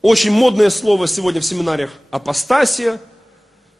Очень модное слово сегодня в семинариях – апостасия.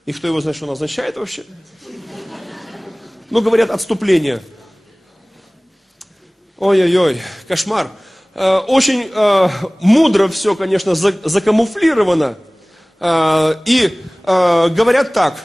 И кто его знает, что он означает вообще? Ну, говорят, отступление. Ой-ой-ой, кошмар. Э, очень э, мудро все, конечно, закамуфлировано. Э, и говорят так,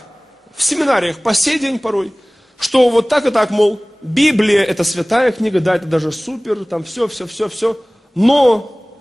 в семинариях по сей день порой, что вот так и так, мол, Библия это святая книга, да, это даже супер, там все, все, все, все. Но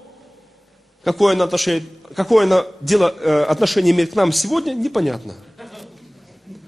какое она отношение, какое она дело, отношение имеет к нам сегодня, непонятно.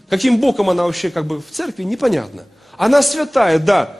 Каким боком она вообще как бы в церкви, непонятно. Она святая, да,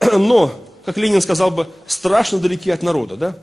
но как Ленин сказал бы, страшно далеки от народа, да?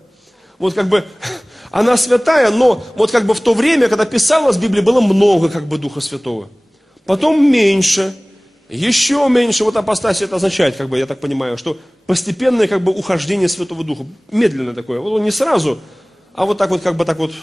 Вот как бы она святая, но вот как бы в то время, когда писалась Библия, было много как бы Духа Святого. Потом меньше, еще меньше. Вот апостасия это означает, как бы, я так понимаю, что постепенное как бы ухождение Святого Духа. Медленное такое. Вот он не сразу, а вот так вот как бы так вот,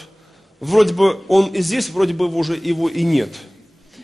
вроде бы он и здесь, вроде бы уже его и нет.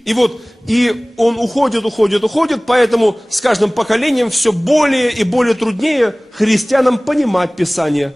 И вот, и он уходит, уходит, уходит, поэтому с каждым поколением все более и более труднее христианам понимать Писание.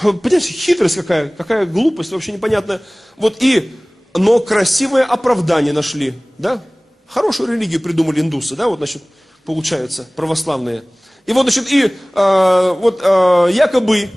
Понимаете, хитрость какая, какая глупость, вообще непонятно. Вот и, но красивое оправдание нашли, да? Хорошую религию придумали индусы, да, вот, значит, получается, православные. И вот, значит, и э, вот э, якобы,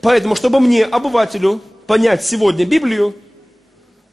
поэтому, чтобы мне, обывателю, понять сегодня Библию,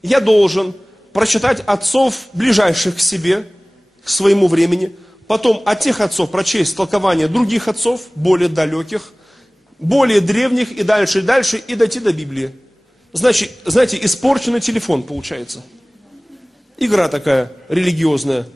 я должен прочитать отцов, ближайших к себе, к своему времени, потом от тех отцов прочесть толкование других отцов, более далеких, более древних и дальше, и дальше, и дойти до Библии. Значит, знаете, испорченный телефон получается. Игра такая религиозная.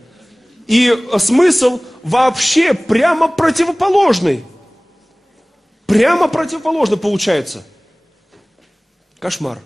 И смысл вообще прямо противоположный. Прямо противоположно получается. Кошмар.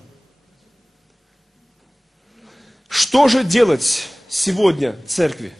Что же делать сегодня церкви?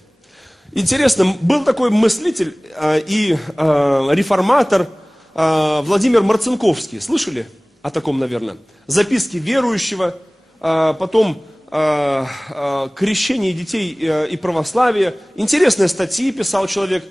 Интересно, был такой мыслитель а, и а, реформатор а, Владимир Марцинковский. Слышали о таком, наверное? Записки верующего, а, потом а, а, крещение детей а, и православие. Интересные статьи писал человек.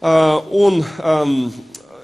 Он, а,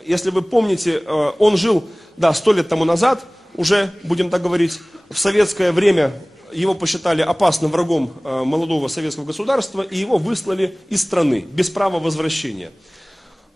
если вы помните, он жил, да, сто лет тому назад, уже, будем так говорить, в советское время его посчитали опасным врагом э, молодого советского государства, и его выслали из страны, без права возвращения.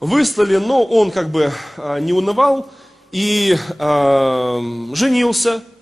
Выслали, но он как бы э, не унывал и э, женился э,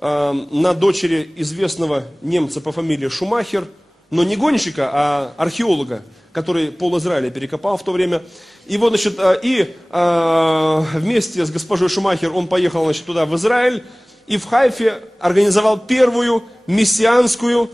на дочери известного немца по фамилии Шумахер, но не гонщика, а археолога, который пол Израиля перекопал в то время. И вот, значит, э, и э, вместе с госпожой Шумахер он поехал, значит, туда, в Израиль, и в Хайфе организовал первую мессианскую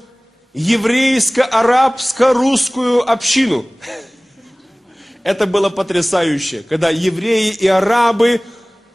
еврейско-арабско-русскую общину. Это было потрясающе, когда евреи и арабы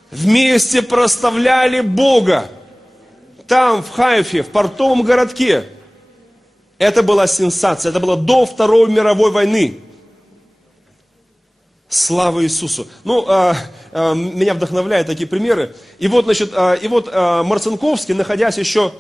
вместе проставляли Бога. Там, в Хайфе, в портовом городке. Это была сенсация, это было до Второй мировой войны. Слава Иисусу. Ну, а, а, меня вдохновляют такие примеры. И вот, значит, а, и вот а, Марцинковский, находясь еще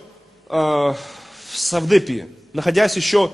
а, в Савдепии, находясь еще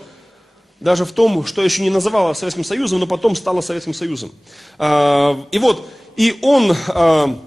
даже в том, что еще не называлось Советским Союзом, но потом стало Советским Союзом. А, и вот, и он а,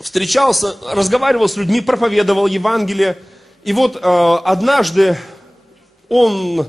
встречался, разговаривал с людьми, проповедовал Евангелие. И вот а, однажды он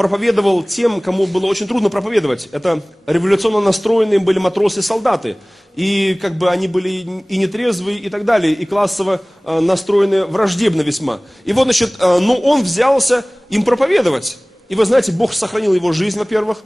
проповедовал тем, кому было очень трудно проповедовать. Это революционно настроенные были матросы и солдаты. И как бы они были и нетрезвые и так далее, и классово э, настроены враждебно весьма. И вот, значит, э, ну он взялся им проповедовать. И вы знаете, Бог сохранил его жизнь, во-первых.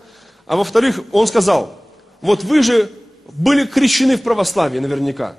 А во-вторых, он сказал, вот вы же были крещены в православии наверняка.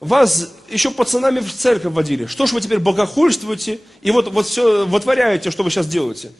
Вас еще пацанами в церковь водили. Что ж вы теперь богохульствуете и вот, вот все вытворяете, что вы сейчас делаете?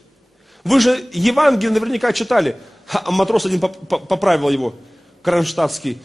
Вы же Евангелие наверняка читали. А матрос один поправил его, кронштадтский.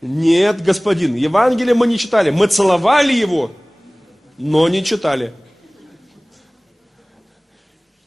Нет, господин, Евангелие мы не читали. Мы целовали его, но не читали.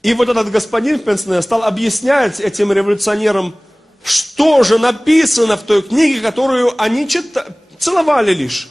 И вот этот господин в стал объяснять этим революционерам, что же написано в той книге, которую они читали, целовали лишь.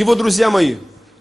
И вот, друзья мои,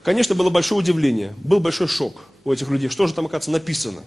конечно, было большое удивление, был большой шок у этих людей. Что же там, оказывается, написано?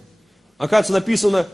Оказывается, написано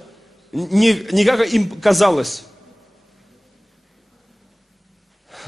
не, не как им казалось.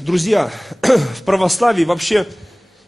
Друзья, в православии вообще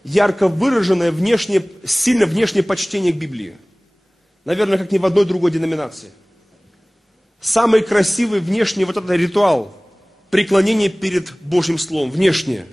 ярко выраженное внешнее, сильно внешнее почтение к Библии. Наверное, как ни в одной другой деноминации. Самый красивый внешний вот этот ритуал преклонение перед Божьим Словом, внешнее,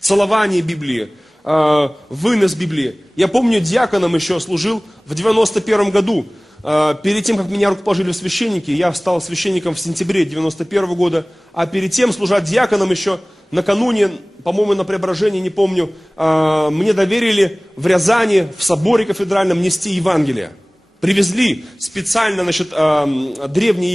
целование Библии, э, вынос Библии. Я помню, диаконом еще служил в 91 году. Э, перед тем, как меня рукоположили в священники, я стал священником в сентябре 91 года, а перед тем, служа диаконом еще, накануне, по-моему, на преображении, не помню, э, мне доверили в Рязани, в соборе кафедральном нести Евангелие. Привезли специально значит, древние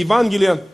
Евангелия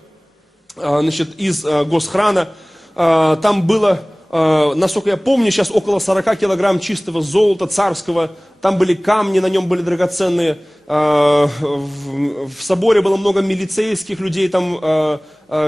значит, из госхрана. Там было насколько я помню, сейчас около 40 килограмм чистого золота царского, там были камни, на нем были драгоценные. Э, в соборе было много милицейских людей, там, э,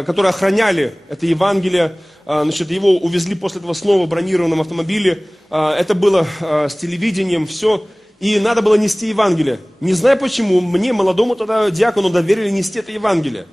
которые охраняли это Евангелие. Значит, его увезли после этого снова в бронированном автомобиле. Это было с телевидением, все. И надо было нести Евангелие. Не знаю почему, мне, молодому тогда диакону, доверили нести это Евангелие.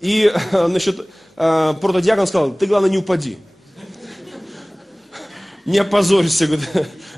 И, значит, протодиакон сказал, ты, главное, не упади не опозорься, говорит.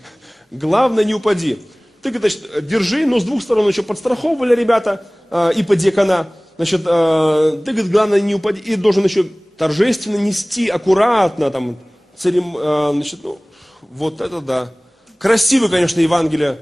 Главное, не упади. Ты, значит, держи, но с двух сторон еще подстраховывали ребята э, и подекана. Значит, э, ты, говорит, главное, не упади. И должен еще торжественно нести, аккуратно, там, царем, э, значит, ну, вот это да. Красивый, конечно, Евангелие.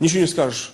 Ничего не скажешь.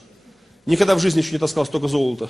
Никогда в жизни еще не таскал столько золота.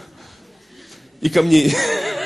И камней.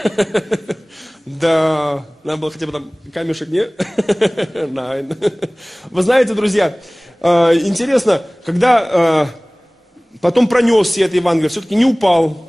Да, надо было хотя бы там камешек, не? Nein. Вы знаете, друзья, э, интересно, когда э, потом пронес все это Евангелие, все-таки не упал.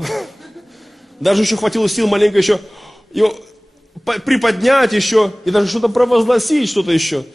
Даже еще хватило сил маленько еще его приподнять еще, и даже что-то провозгласить, что-то еще.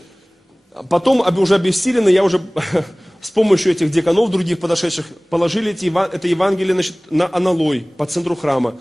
Потом, уже обессиленно, я уже с помощью этих деканов, других подошедших, положили эти, это Евангелие значит, на аналой по центру храма.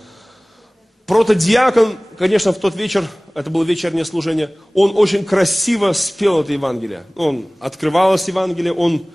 Протодиакон, конечно, в тот вечер, это было вечернее служение, он очень красиво спел это Евангелие. Он открывалось Евангелие, он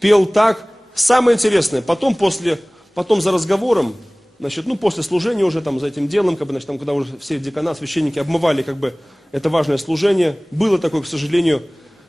пел так. Самое интересное, потом, после, потом за разговором, значит, ну, после служения уже там за этим делом, как бы, значит, там, когда уже все декана, священники обмывали, как бы, это важное служение, было такое, к сожалению,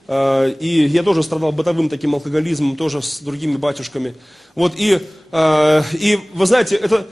и я тоже страдал бытовым таким алкоголизмом, тоже с другими батюшками. Вот, и, э, и вы знаете, это,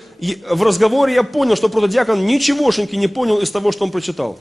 в разговоре я понял, что протодиакон ничегошеньки не понял из того, что он прочитал.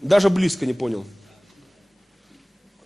Даже близко не понял.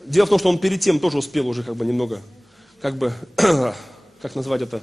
Дело в том, что он перед тем тоже успел уже как бы немного, как бы, как назвать это?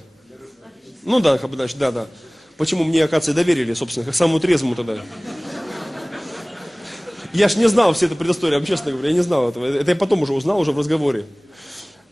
Ну да, как бы, значит, да, да. Почему мне, оказывается, доверили, собственно, как самому трезвому тогда. Я ж не знал все это предысторию, честно говоря, я не знал этого. Это я потом уже узнал, уже в разговоре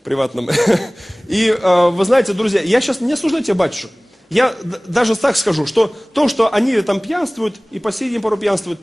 приватном. И э, вы знаете, друзья, я сейчас не осуждаю тебя, батюшек. Я даже так скажу, что то, что они там пьянствуют, и по сей день порой пьянствуют,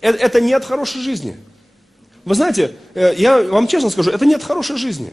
э, это не от хорошей жизни. Вы знаете, э, я вам честно скажу, это не от хорошей жизни.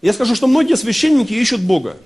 Я скажу, что многие священники ищут Бога.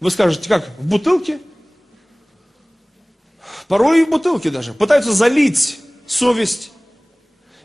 Вы скажете, как, в бутылке? Порой и в бутылке даже. Пытаются залить совесть.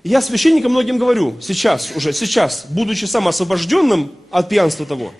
Я священникам многим говорю, сейчас, уже сейчас, будучи сам освобожденным от пьянства того,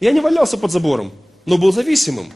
я не валялся под забором, но был зависимым.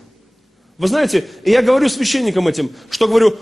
Вы знаете, я говорю священникам этим, что говорю,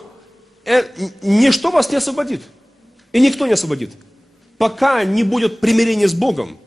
э, ничто вас не освободит. И никто не освободит. Пока не будет примирения с Богом,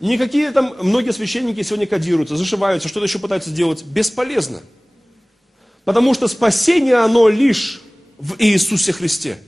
Никакие там, многие священники сегодня кодируются, зашиваются, что-то еще пытаются делать. Бесполезно. Потому что спасение, оно лишь в Иисусе Христе.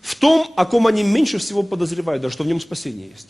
В том, о ком они меньше всего подозревают, даже что в нем спасение есть.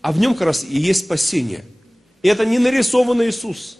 А в нем как раз и есть спасение. И это не нарисованный Иисус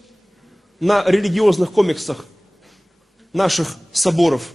на религиозных комиксах наших соборов,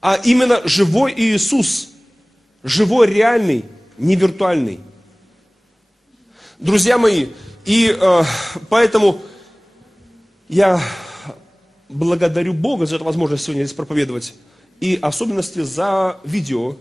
а именно живой Иисус, живой, реальный, не виртуальный. Друзья мои, и э, поэтому я благодарю Бога за эту возможность сегодня здесь проповедовать, и особенности за видео.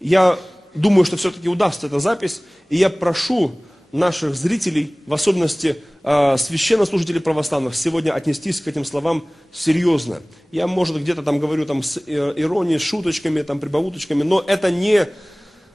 Я думаю, что все-таки удастся эта запись, и я прошу наших зрителей, в особенности э, священнослужителей православных, сегодня отнестись к этим словам серьезно. Я, может, где-то там говорю там, с э, иронией, шуточками, там, прибауточками, но это не,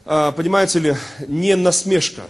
э, понимаете ли, не насмешка,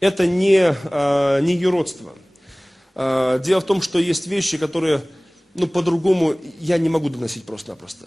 это не, э, не юродство. Э, дело в том, что есть вещи, которые, ну, по-другому я не могу доносить просто-напросто.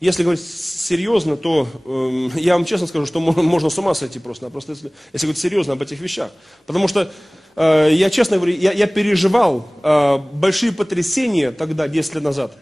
Если говорить серьезно, то э, я вам честно скажу, что можно с ума сойти просто-напросто, если, если говорить серьезно об этих вещах. Потому что, э, я честно говорю, я, я переживал э, большие потрясения тогда, 10 лет назад.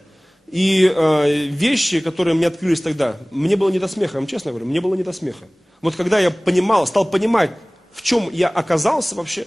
И э, вещи, которые мне открылись тогда, мне было не до смеха, я вам честно говорю, мне было не до смеха. Вот когда я понимал, стал понимать, в чем я оказался вообще,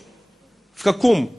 в каком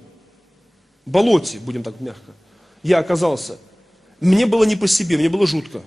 болоте, будем так мягко, я оказался, мне было не по себе, мне было жутко.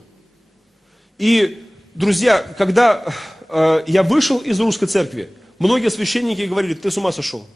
И, друзья, когда э, я вышел из русской церкви, многие священники говорили, ты с ума сошел.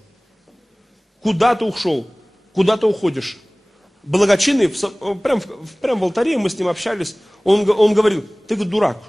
Куда ты ушел? Куда ты уходишь? Благочинный, прям, прям в алтаре мы с ним общались, он, он говорил, ты говорит, дурак.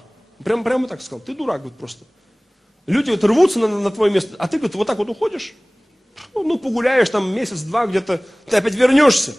Прям, прямо так сказал, ты дурак, говорит, просто. Люди вот, рвутся на, на твое место, а ты, говорит, вот так вот уходишь. Ну, погуляешь там месяц-два где-то, ты опять вернешься.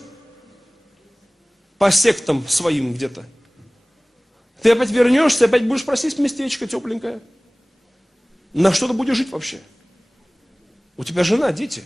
По сектам своим где-то. Ты опять вернешься, опять будешь просить местечко тепленькое. На что ты будешь жить вообще? У тебя жена, дети.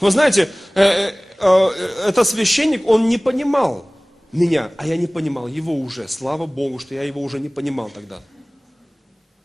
Вы знаете, э, э, э, этот священник, он не понимал меня, а я не понимал его уже. Слава Богу, что я его уже не понимал тогда.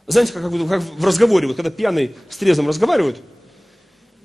Знаете, как, как в разговоре, вот когда пьяный с трезвым разговаривают,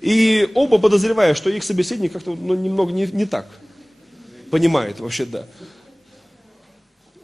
и оба подозревая, что их собеседник как-то ну, немного не, не так понимает вообще, да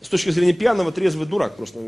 с точки зрения пьяного, трезвый дурак просто.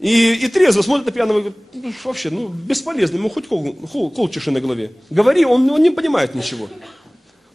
И, и трезво смотрит на пьяного и говорит, ну, вообще, ну, бесполезно, ему хоть кол, кол, кол чеши на голове. Говори, он, он не понимает ничего.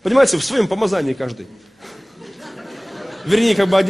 Понимаете, в своем помазании каждый. Вернее, как бы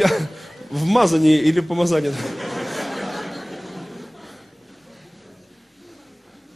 в мазании или помазании.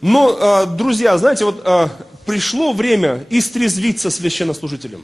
Но, а, друзья, знаете, вот а, пришло время истрезвиться священнослужителям.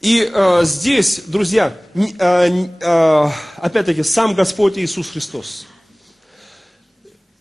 И э, здесь, друзья, опять-таки, сам Господь Иисус Христос.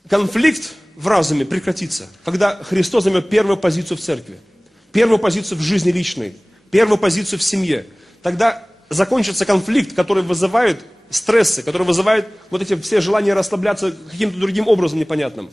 Конфликт в разуме прекратится, когда Христос займет первую позицию в церкви, первую позицию в жизни личной, первую позицию в семье. Тогда закончится конфликт, который вызывает стрессы, который вызывает вот эти все желания расслабляться каким-то другим образом непонятным.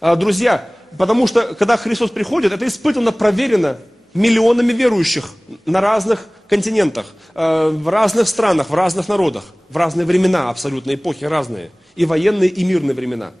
А, друзья, потому что когда Христос приходит, это испытано, проверено миллионами верующих на разных континентах, э, в разных странах, в разных народах, в разные времена, абсолютно эпохи разные, и военные, и мирные времена.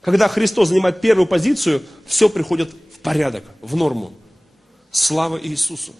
Когда Христос занимает первую позицию, все приходит в порядок, в норму. Слава Иисусу.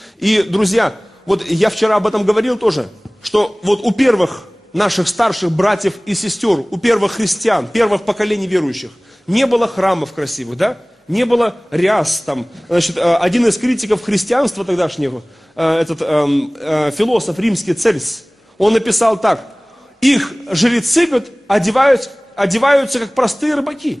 И, друзья, вот я вчера об этом говорил тоже, что вот у первых наших старших братьев и сестер, у первых христиан, первых поколений верующих, не было храмов красивых, да? не было ряс там. Значит, э, один из критиков христианства тогдашнего, э, этот эм, э, философ римский Цельс, он написал так, их жрецы, говорит, одеваются, одеваются как простые рыбаки.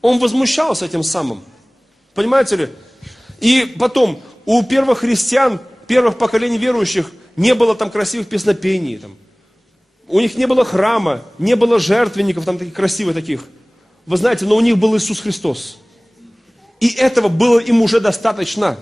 Он возмущался этим самым. Понимаете ли? И потом, у первых христиан, первых поколений верующих, не было там красивых песнопений. Там. У них не было храма, не было жертвенников там таких красивых таких. Вы знаете, но у них был Иисус Христос. И этого было им уже достаточно.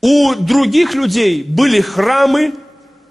У других людей были храмы,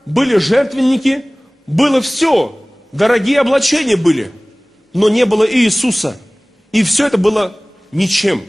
были жертвенники, было все. Дорогие облачения были, но не было Иисуса. И все это было ничем.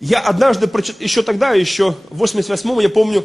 Я однажды, прочитал, еще тогда, еще в 88-м, я помню,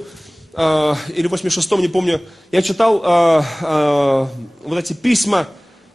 э, или в 86-м, не помню, я читал э, э, вот эти письма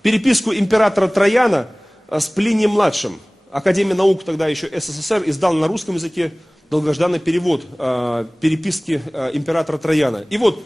переписку императора Трояна э, с Плинием-младшим. Академия наук тогда еще СССР издал на русском языке долгожданный перевод э, переписки э, императора Трояна. И вот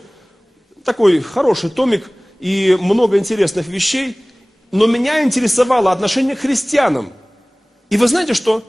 такой хороший томик и много интересных вещей, но меня интересовало отношение к христианам. И вы знаете что?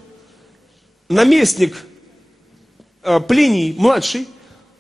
Наместник э, Плиний младший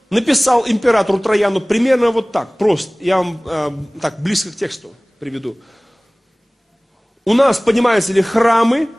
написал императору Трояну примерно вот так, просто, я вам э, так близко к тексту приведу. У нас, понимаете ли, храмы,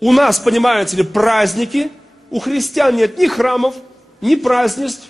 у нас, понимаете ли, праздники, у христиан нет ни храмов, ни празднеств,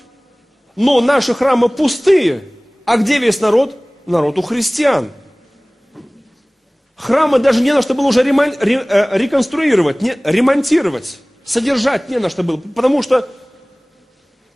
но наши храмы пустые. А где весь народ? Народ у христиан. Храмы даже не на что было уже ремон, ре, э, реконструировать, не, ремонтировать, содержать не на что было. Потому что,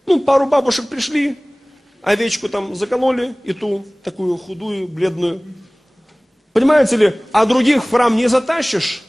ну, пару бабушек пришли, овечку там закололи, и ту такую худую, бледную. Понимаете ли, а других в храм не затащишь,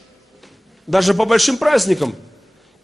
даже по большим праздникам.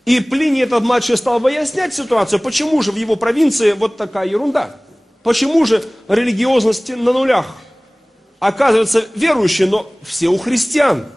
И Плиний этот младший стал выяснять ситуацию, почему же в его провинции вот такая ерунда. Почему же религиозности на нулях? Оказывается, верующие, но все у христиан.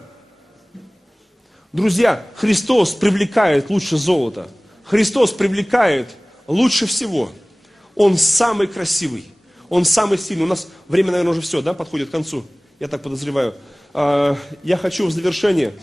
Друзья, Христос привлекает лучше золота. Христос привлекает лучше всего. Он самый красивый. Он самый сильный. У нас время, наверное, уже все, да, подходит к концу. Я так подозреваю. А, я хочу в завершение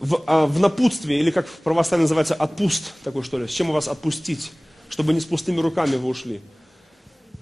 в, а, в напутствие, или как в православии называется, отпуст такой что ли, с чем вас отпустить, чтобы не с пустыми руками вы ушли.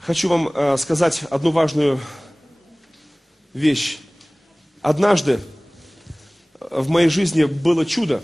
Хочу вам а, сказать одну важную вещь. Однажды в моей жизни было чудо,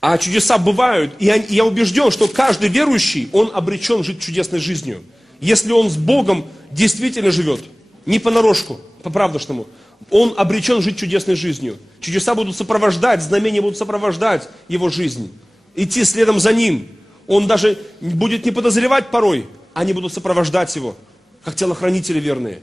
а чудеса бывают, и я убежден, что каждый верующий, он обречен жить чудесной жизнью, если он с Богом действительно живет, не понарошку, по-правдошному он обречен жить чудесной жизнью. Чудеса будут сопровождать, знамения будут сопровождать его жизнь. Идти следом за ним. Он даже будет не подозревать порой, они будут сопровождать его, как телохранители верные.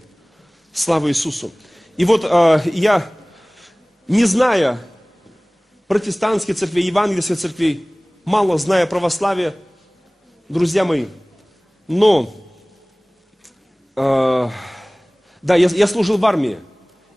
Слава Иисусу. И вот э, я, не зная протестантских церквей, евангельских церквей, мало зная православие, друзья мои, но, э, да, я, я служил в армии,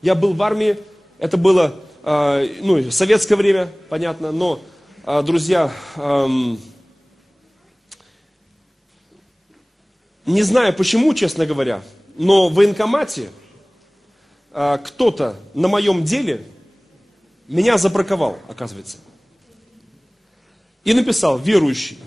я был в армии, это было, э, ну, советское время, понятно, но, э, друзья, э, не знаю почему, честно говоря, но в военкомате э, кто-то на моем деле меня забраковал, оказывается. И написал, верующий.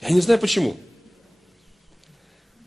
Я не знаю почему.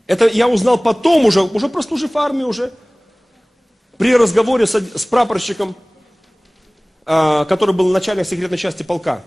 Это я узнал потом уже, уже прослужив армию, уже при разговоре с, с прапорщиком, э, который был начальник секретной части полка,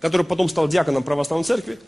который потом стал диаконом православной церкви,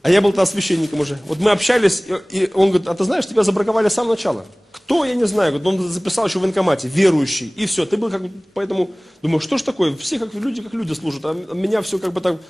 А я был тогда священником уже. Вот мы общались, и он говорит, а ты знаешь, тебя забраковали с самого начала. Кто, я не знаю. Он записал еще в военкомате, верующий. И все, ты был как поэтому, думаю, что ж такое, все как люди, как люди служат, а меня все как бы так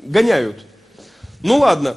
гоняют. Ну ладно.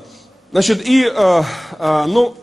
Значит, и, э, э, ну,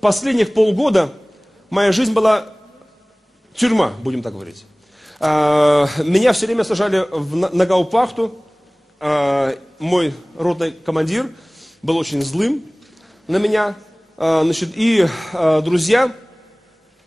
последних полгода моя жизнь была тюрьма, будем так говорить. Э, меня все время сажали в, на, на гаупахту. Э, мой ротный командир был очень злым на меня. Э, значит, и э, друзья,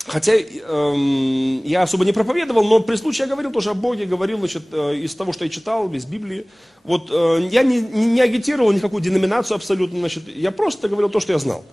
Хотя э, я особо не проповедовал, но при случае я говорил тоже о Боге, говорил значит, э, из того, что я читал, из Библии. Вот э, я не, не, не агитировал никакую деноминацию абсолютно, значит, я просто говорил то, что я знал.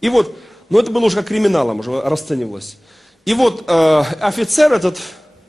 И вот, но это было уже как криминалом, уже расценивалось. И вот э, офицер этот,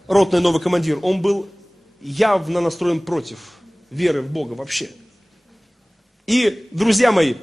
ротный новый командир, он был явно настроен против веры в Бога вообще. И, друзья мои,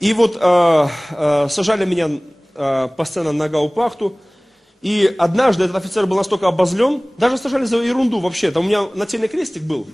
и вот э, э, сажали меня постоянно на гаупахту. И однажды этот офицер был настолько обозлен, даже сажали за ерунду вообще. Там у меня нательный крестик был.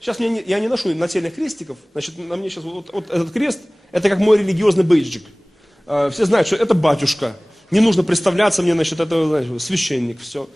Сейчас мне не, я не ношу нательных крестиков. Значит, на мне сейчас вот, вот этот крест, это как мой религиозный бейджик. Э, все знают, что это батюшка. Не нужно представляться мне, значит, это знаете, священник, все.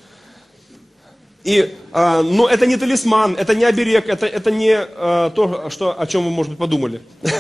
И, э, но это не талисман, это не оберег, это, это не э, то, что, о чем вы, может быть, подумали.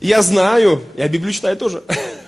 Я знаю, я Библию читаю тоже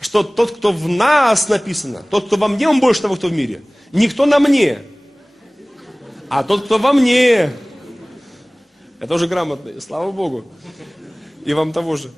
что тот, кто в нас написано, тот, кто во мне, он больше того, кто в мире. Никто на мне, а тот, кто во мне. Это уже грамотно, слава Богу. И вам того же.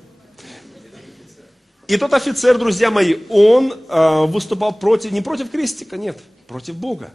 И тот офицер, друзья мои, он э, выступал против, не против крестика, нет, против Бога.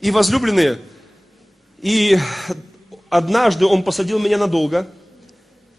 И возлюбленные, и однажды он посадил меня надолго,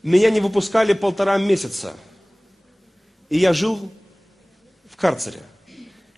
меня не выпускали полтора месяца, и я жил в карцере.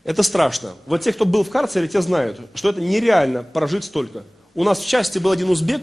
Это страшно. Вот те, кто был в карцере, те знают, что это нереально прожить столько. У нас в части был один узбек,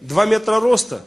2 метра роста,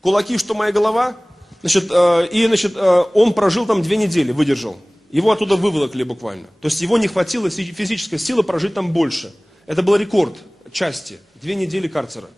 кулаки, что моя голова, значит, э, и значит, э, он прожил там две недели, выдержал. Его оттуда выволокли буквально. То есть его не хватило физической силы прожить там больше. Это был рекорд части, две недели карцера.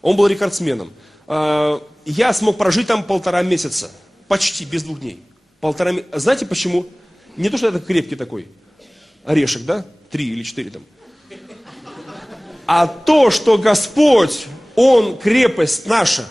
Он был рекордсменом. Э, я смог прожить там полтора месяца, почти, без двух дней. Полтора. Знаете почему? Не то, что это крепкий такой орешек, да, три или четыре там. А то, что Господь, Он крепость наша.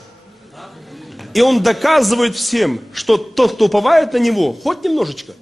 И Он доказывает всем, что тот, кто уповает на Него, хоть немножечко,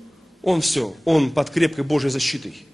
он все, он под крепкой Божьей защитой.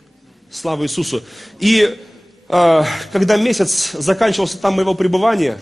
Слава Иисусу. И э, когда месяц заканчивался там моего пребывания,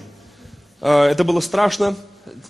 э, это было страшно.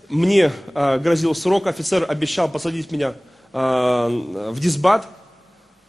Мне э, грозил срок, офицер обещал посадить меня э, в дисбат,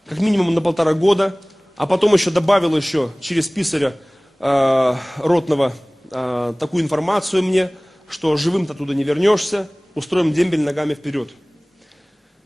как минимум на полтора года, а потом еще добавил еще через писаря э, ротного э, такую информацию мне, что живым-то туда не вернешься, устроим дембель ногами вперед.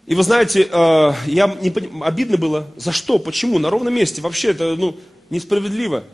И вы знаете, э, я не поним... обидно было, за что, почему, на ровном месте, вообще это ну, несправедливо.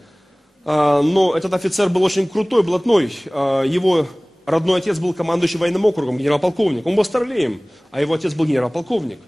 Э, но этот офицер был очень крутой, блатной, э, его родной отец был командующий военным округом, генерал-полковник. Он был старлеем, а его отец был генерал-полковник.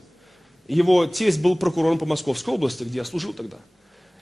Его тесть был прокурором по Московской области, где я служил тогда.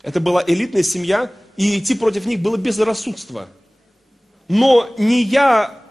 Это была элитная семья, и идти против них было безрассудство. Но не я,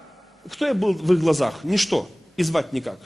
кто я был в их глазах? Ничто, и звать никак.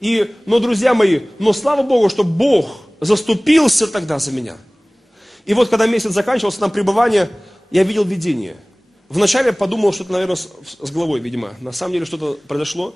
И, но, друзья мои, но слава Богу, что Бог заступился тогда за меня. И вот, когда месяц заканчивался, там пребывание, я видел видение – Вначале подумал, что это, наверное, с, с головой, видимо. На самом деле что-то произошло,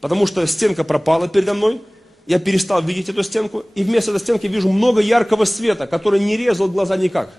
потому что стенка пропала передо мной. Я перестал видеть эту стенку, и вместо этой стенки вижу много яркого света, который не резал глаза никак.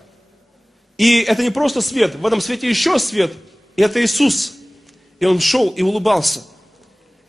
И это не просто свет, в этом свете еще свет, и это Иисус. И Он шел и улыбался.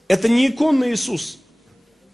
Это не иконный Иисус,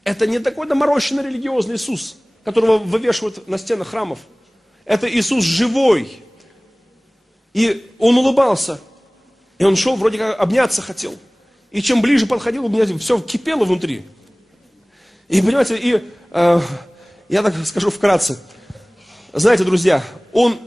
это не такой доморощенный религиозный Иисус, которого вывешивают на стенах храмов. Это Иисус живой, и он улыбался. И он шел, вроде как обняться хотел. И чем ближе подходил, у меня все кипело внутри. И понимаете, и э, я так скажу вкратце. Знаете, друзья, он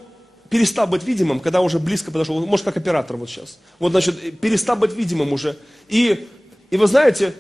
перестал быть видимым, когда уже близко подошел, может, как оператор вот сейчас. Вот, значит, перестал быть видимым уже. И, и вы знаете,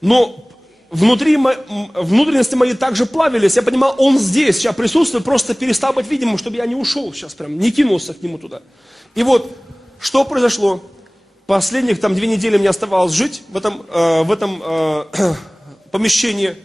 но внутри, внутренности мои также плавились. Я понимал, он здесь, сейчас присутствует, просто перестал быть видимым, чтобы я не ушел сейчас прям, не кинулся к нему туда. И вот, что произошло? Последних там две недели мне оставалось жить в этом, э, в этом э, помещении,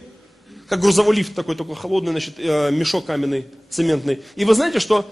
как грузовой лифт такой, только холодный, значит, э, мешок каменный, цементный. И вы знаете, что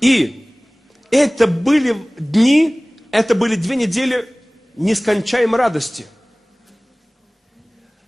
и это были дни, это были две недели нескончаемой радости.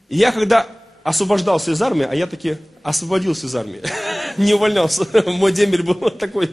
Я когда освобождался из армии, а я таки освободился из армии, не увольнялся. Мой дембель был такой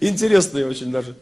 интересный очень даже.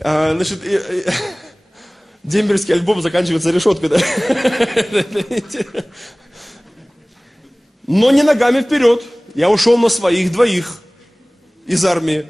А, значит, дембельский альбом заканчивается решеткой, да? Но не ногами вперед. Я ушел на своих двоих из армии.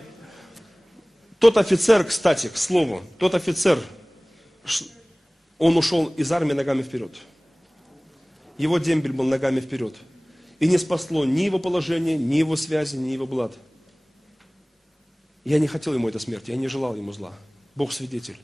Тот офицер, кстати, к слову, тот офицер, он ушел из армии ногами вперед его дембель был ногами вперед. И не спасло ни его положение, ни его связи, ни его блад. Я не хотел ему этой смерти, я не желал ему зла. Бог свидетель.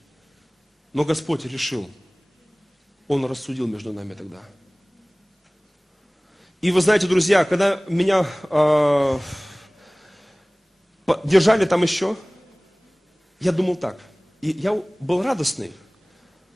Но Господь решил. Он рассудил между нами тогда. И вы знаете, друзья, когда меня э, держали там еще, я думал так. И я был радостный.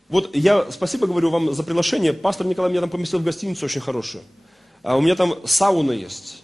Вот я спасибо говорю вам за приглашение. Пастор Николай меня там поместил в гостиницу очень хорошую. А у меня там сауна есть,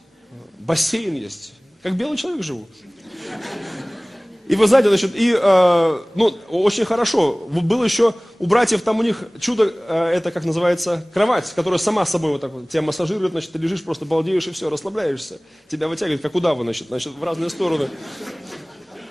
бассейн есть. Как белый человек живу. И вы знаете, значит, и, э, ну, очень хорошо. Было еще у братьев там у них чудо, э, это как называется, кровать, которая сама собой вот так вот тебя массажирует, значит, ты лежишь, просто балдеешь и все, расслабляешься. Тебя вытягивает, как удава, значит, значит, в разные стороны.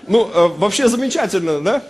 Ну, э, вообще замечательно, да?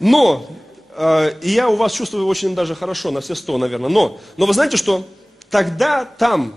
Но Э, и я у вас чувствую очень даже хорошо, на все сто, наверное. Но, но вы знаете что? тогда там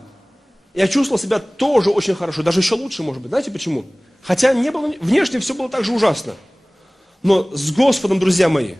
я чувствовал себя тоже очень хорошо, даже еще лучше, может быть. Знаете почему? Хотя не было, внешне все было так же ужасно. Но с Господом, друзья мои,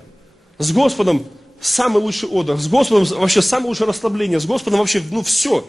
с Господом самый лучший отдых, с Господом вообще самое лучшее расслабление, с Господом вообще, ну все,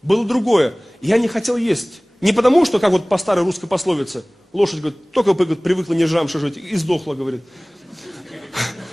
было другое. Я не хотел есть. Не потому, что, как вот по старой русской пословице, лошадь, говорит, только говорит, привыкла не жамша жить, и сдохла, говорит.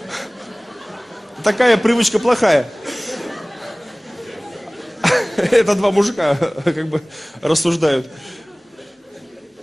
Такая привычка плохая. Это два мужика как бы рассуждают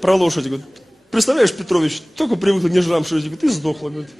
про лошадь. Говорит, представляешь, Петрович, только привыкла не жрам шерсть, говорит, и сдохла. Говорит.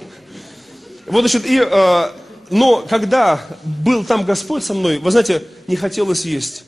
Вот, значит, и, э, но когда был там Господь со мной, вы знаете, не хотелось есть.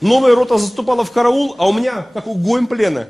Новая рота заступала в караул, а у меня, как у Гоймплена,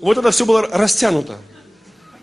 вот это все было растянуто.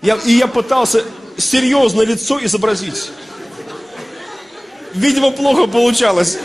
Я, и я пытался серьезно лицо изобразить. Видимо, плохо получалось.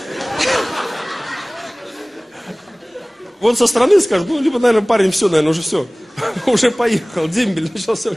Вот со стороны скажут, ну, либо, наверное, парень, все, наверное, уже все. Уже поехал, дембель начался.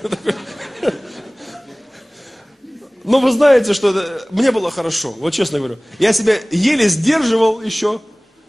Но вы знаете, что мне было хорошо, вот честно говорю. Я себя еле сдерживал еще,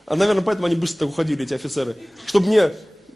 а, наверное, поэтому они быстро так уходили, эти офицеры, чтобы мне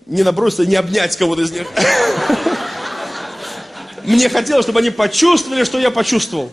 не наброситься, не обнять кого-то из них. Мне хотелось, чтобы они почувствовали, что я почувствовал.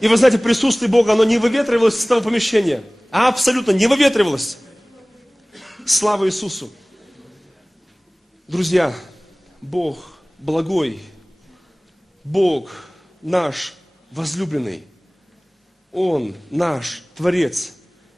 И вы знаете, присутствие Бога, оно не выветривалось из того помещения. А абсолютно не выветривалось. Слава Иисусу! Друзья, Бог благой, Бог наш возлюбленный, Он наш Творец,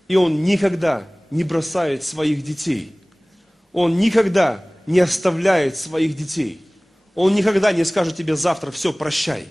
и Он никогда не бросает своих детей. Он никогда не оставляет своих детей. Он никогда не скажет тебе завтра, все, прощай.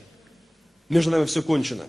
Между нами все кончено.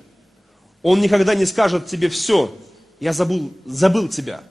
Он никогда не скажет тебе, все, я забыл, забыл тебя.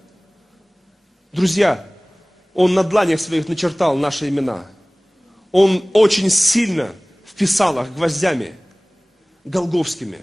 Друзья, Он на дланях своих начертал наши имена. Он очень сильно вписал их гвоздями, голговскими.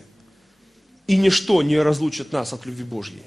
И ничто не разлучит нас от любви Божьей.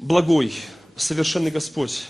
Благой, совершенный Господь,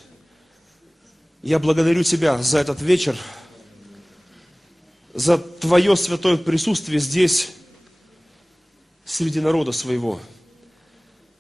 я благодарю Тебя за этот вечер, за Твое святое присутствие здесь, среди народа своего.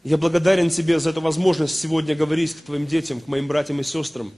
Я благодарен Тебе за эту возможность сегодня говорить к Твоим детям, к моим братьям и сестрам.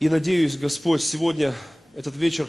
И надеюсь, Господь, сегодня этот вечер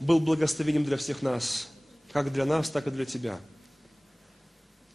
был благословением для всех нас, как для нас, так и для Тебя.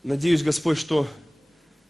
Надеюсь, Господь, что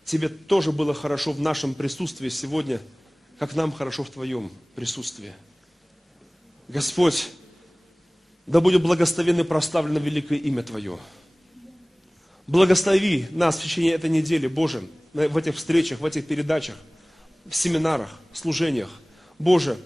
Тебе тоже было хорошо в нашем присутствии сегодня, как нам хорошо в Твоем присутствии. Господь, да будет благословенно и прославлено великое имя Твое. Благослови нас в течение этой недели, Боже, в этих встречах, в этих передачах, в семинарах, служениях. Боже,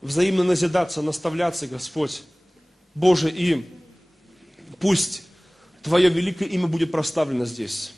взаимно назидаться, наставляться, Господь. Боже, и пусть Твое великое имя будет проставлено здесь.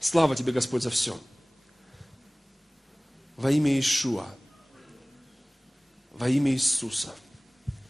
Слава Тебе, Господь, за все. Во имя Иешуа. Во имя Иисуса.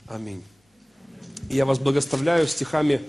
Аминь. Я вас благословляю стихами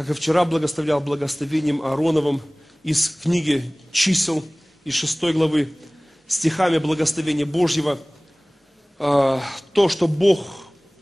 как и вчера благословлял благословением Аароновым из книги «Чисел» из 6 главы, стихами благословения Божьего, а, то, что Бог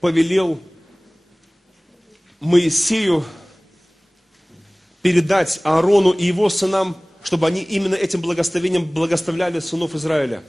повелел Моисею передать Аарону и его сынам, чтобы они именно этим благословением благословляли сынов Израиля.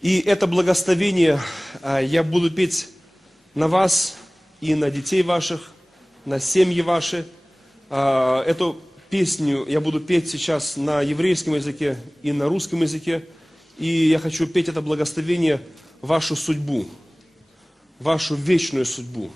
И это благословение а, я буду петь на вас и на детей ваших, на семьи ваши. А, эту песню я буду петь сейчас на еврейском языке и на русском языке. И я хочу петь это благословение вашу судьбу, вашу вечную судьбу,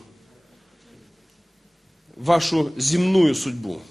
вашу земную судьбу.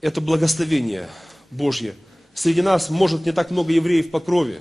Это благословение Божье. Среди нас может не так много евреев по крови,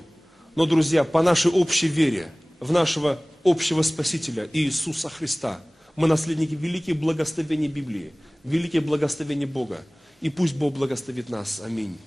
но, друзья, по нашей общей вере в нашего общего Спасителя Иисуса Христа – мы наследники великих благословений Библии, великие благословения Бога. И пусть Бог благословит нас. Аминь.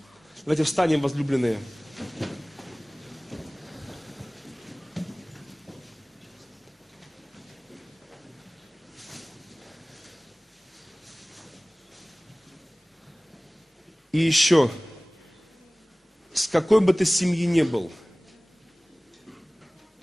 Давайте встанем, возлюбленные. И еще, с какой бы ты семьи не был,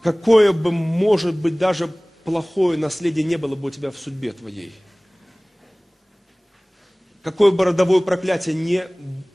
какое бы, может быть, даже плохое наследие не было бы у тебя в судьбе твоей. какое бы родовое проклятие не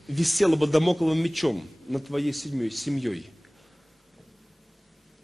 висело бы домокловым мечом над твоей семьей, семьей,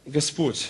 Господь,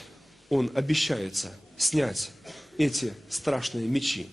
Он обещается снять эти страшные мечи,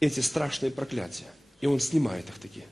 эти страшные проклятия. И Он снимает их такие.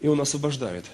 И Он освобождает.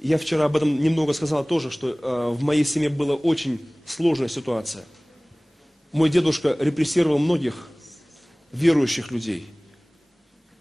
Я вчера об этом немного сказал тоже, что э, в моей семье была очень сложная ситуация. Мой дедушка репрессировал многих верующих людей.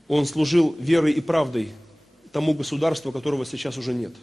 Он служил верой и правдой тому государству, которого сейчас уже нет.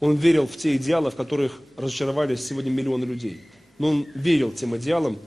Он верил в те идеалы, в которых разочаровались сегодня миллионы людей. Но он верил тем идеалам.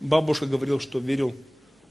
Бабушка говорила, что верил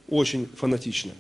очень фанатично.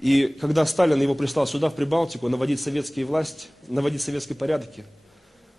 И когда Сталин его прислал сюда, в Прибалтику, наводить советские власти, наводить советские порядки,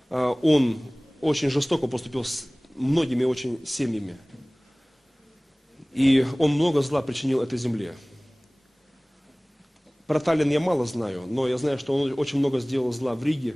а, он очень жестоко поступил с многими очень семьями. И он много зла причинил этой земле. Про Таллин я мало знаю, но я знаю, что он очень много сделал зла в Риге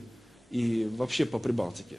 и вообще по Прибалтике.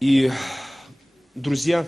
И, друзья,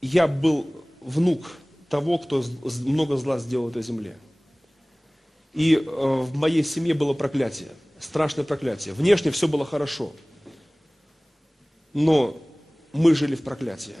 я был внук того, кто много зла сделал этой земле. И э, в моей семье было проклятие, страшное проклятие. Внешне все было хорошо, но мы жили в проклятии.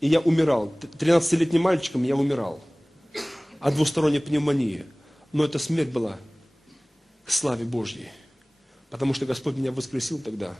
И я умирал. 13-летним мальчиком я умирал от двусторонней пневмонии. Но эта смерть была к славе Божьей. Потому что Господь меня воскресил тогда.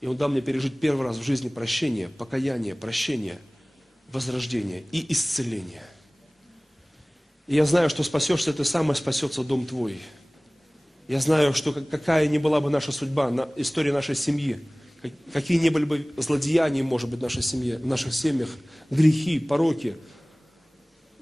И Он дал мне пережить первый раз в жизни прощение, покаяние, прощение, возрождение и исцеление. И я знаю, что спасешься ты сам, и спасется дом твой. Я знаю, что какая ни была бы наша судьба, история нашей семьи – какие не были бы злодеяния, может быть, в нашей семье, в наших семьях, грехи, пороки.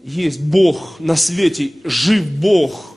Есть Бог на свете, жив Бог,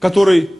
который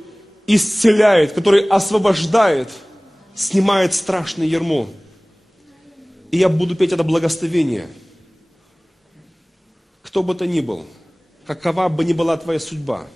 исцеляет, который освобождает, снимает страшное ермо. И я буду петь это благословение. Кто бы то ни был, какова бы ни была твоя судьба,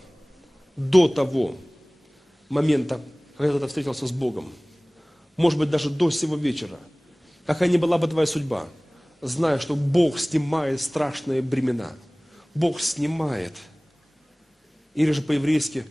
до того момента, когда ты встретился с Богом – может быть, даже до сего вечера, какая ни была бы твоя судьба, зная, что Бог снимает страшные бремена. Бог снимает. Или же по-еврейски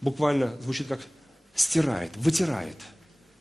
буквально звучит как стирает, вытирает.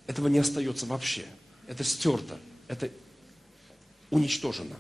Этого не остается вообще. Это стерто, это уничтожено.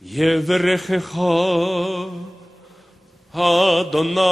Еврехеха Adonai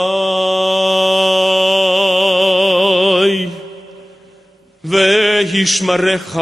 והשמרך.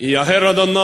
יהר אדוני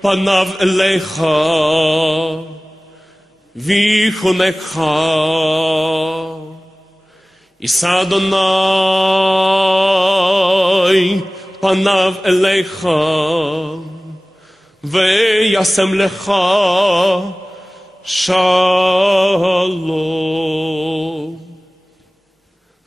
פניו אליך ויחונך. יישא אדוני פניו אליך, וישם לך шалом.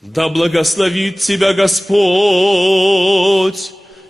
Да благословит тебя Господь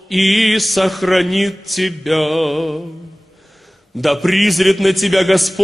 и сохранит тебя. Да призрит на тебя Господь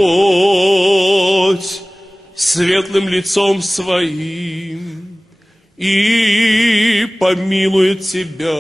светлым лицом своим и помилует тебя.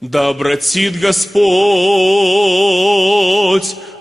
Да обратит Господь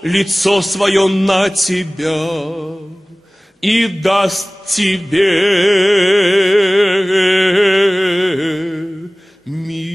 лицо свое на тебя и даст тебе мир.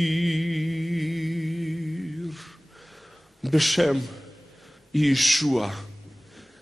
Бешем Иешуа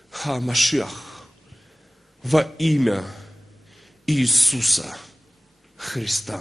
Хамашиах во имя Иисуса Христа.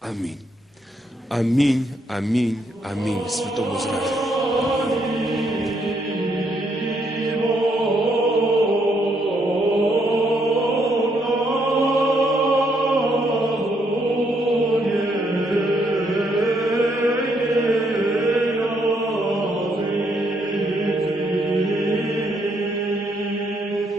Аминь. Аминь, аминь, аминь. Святому Израилю.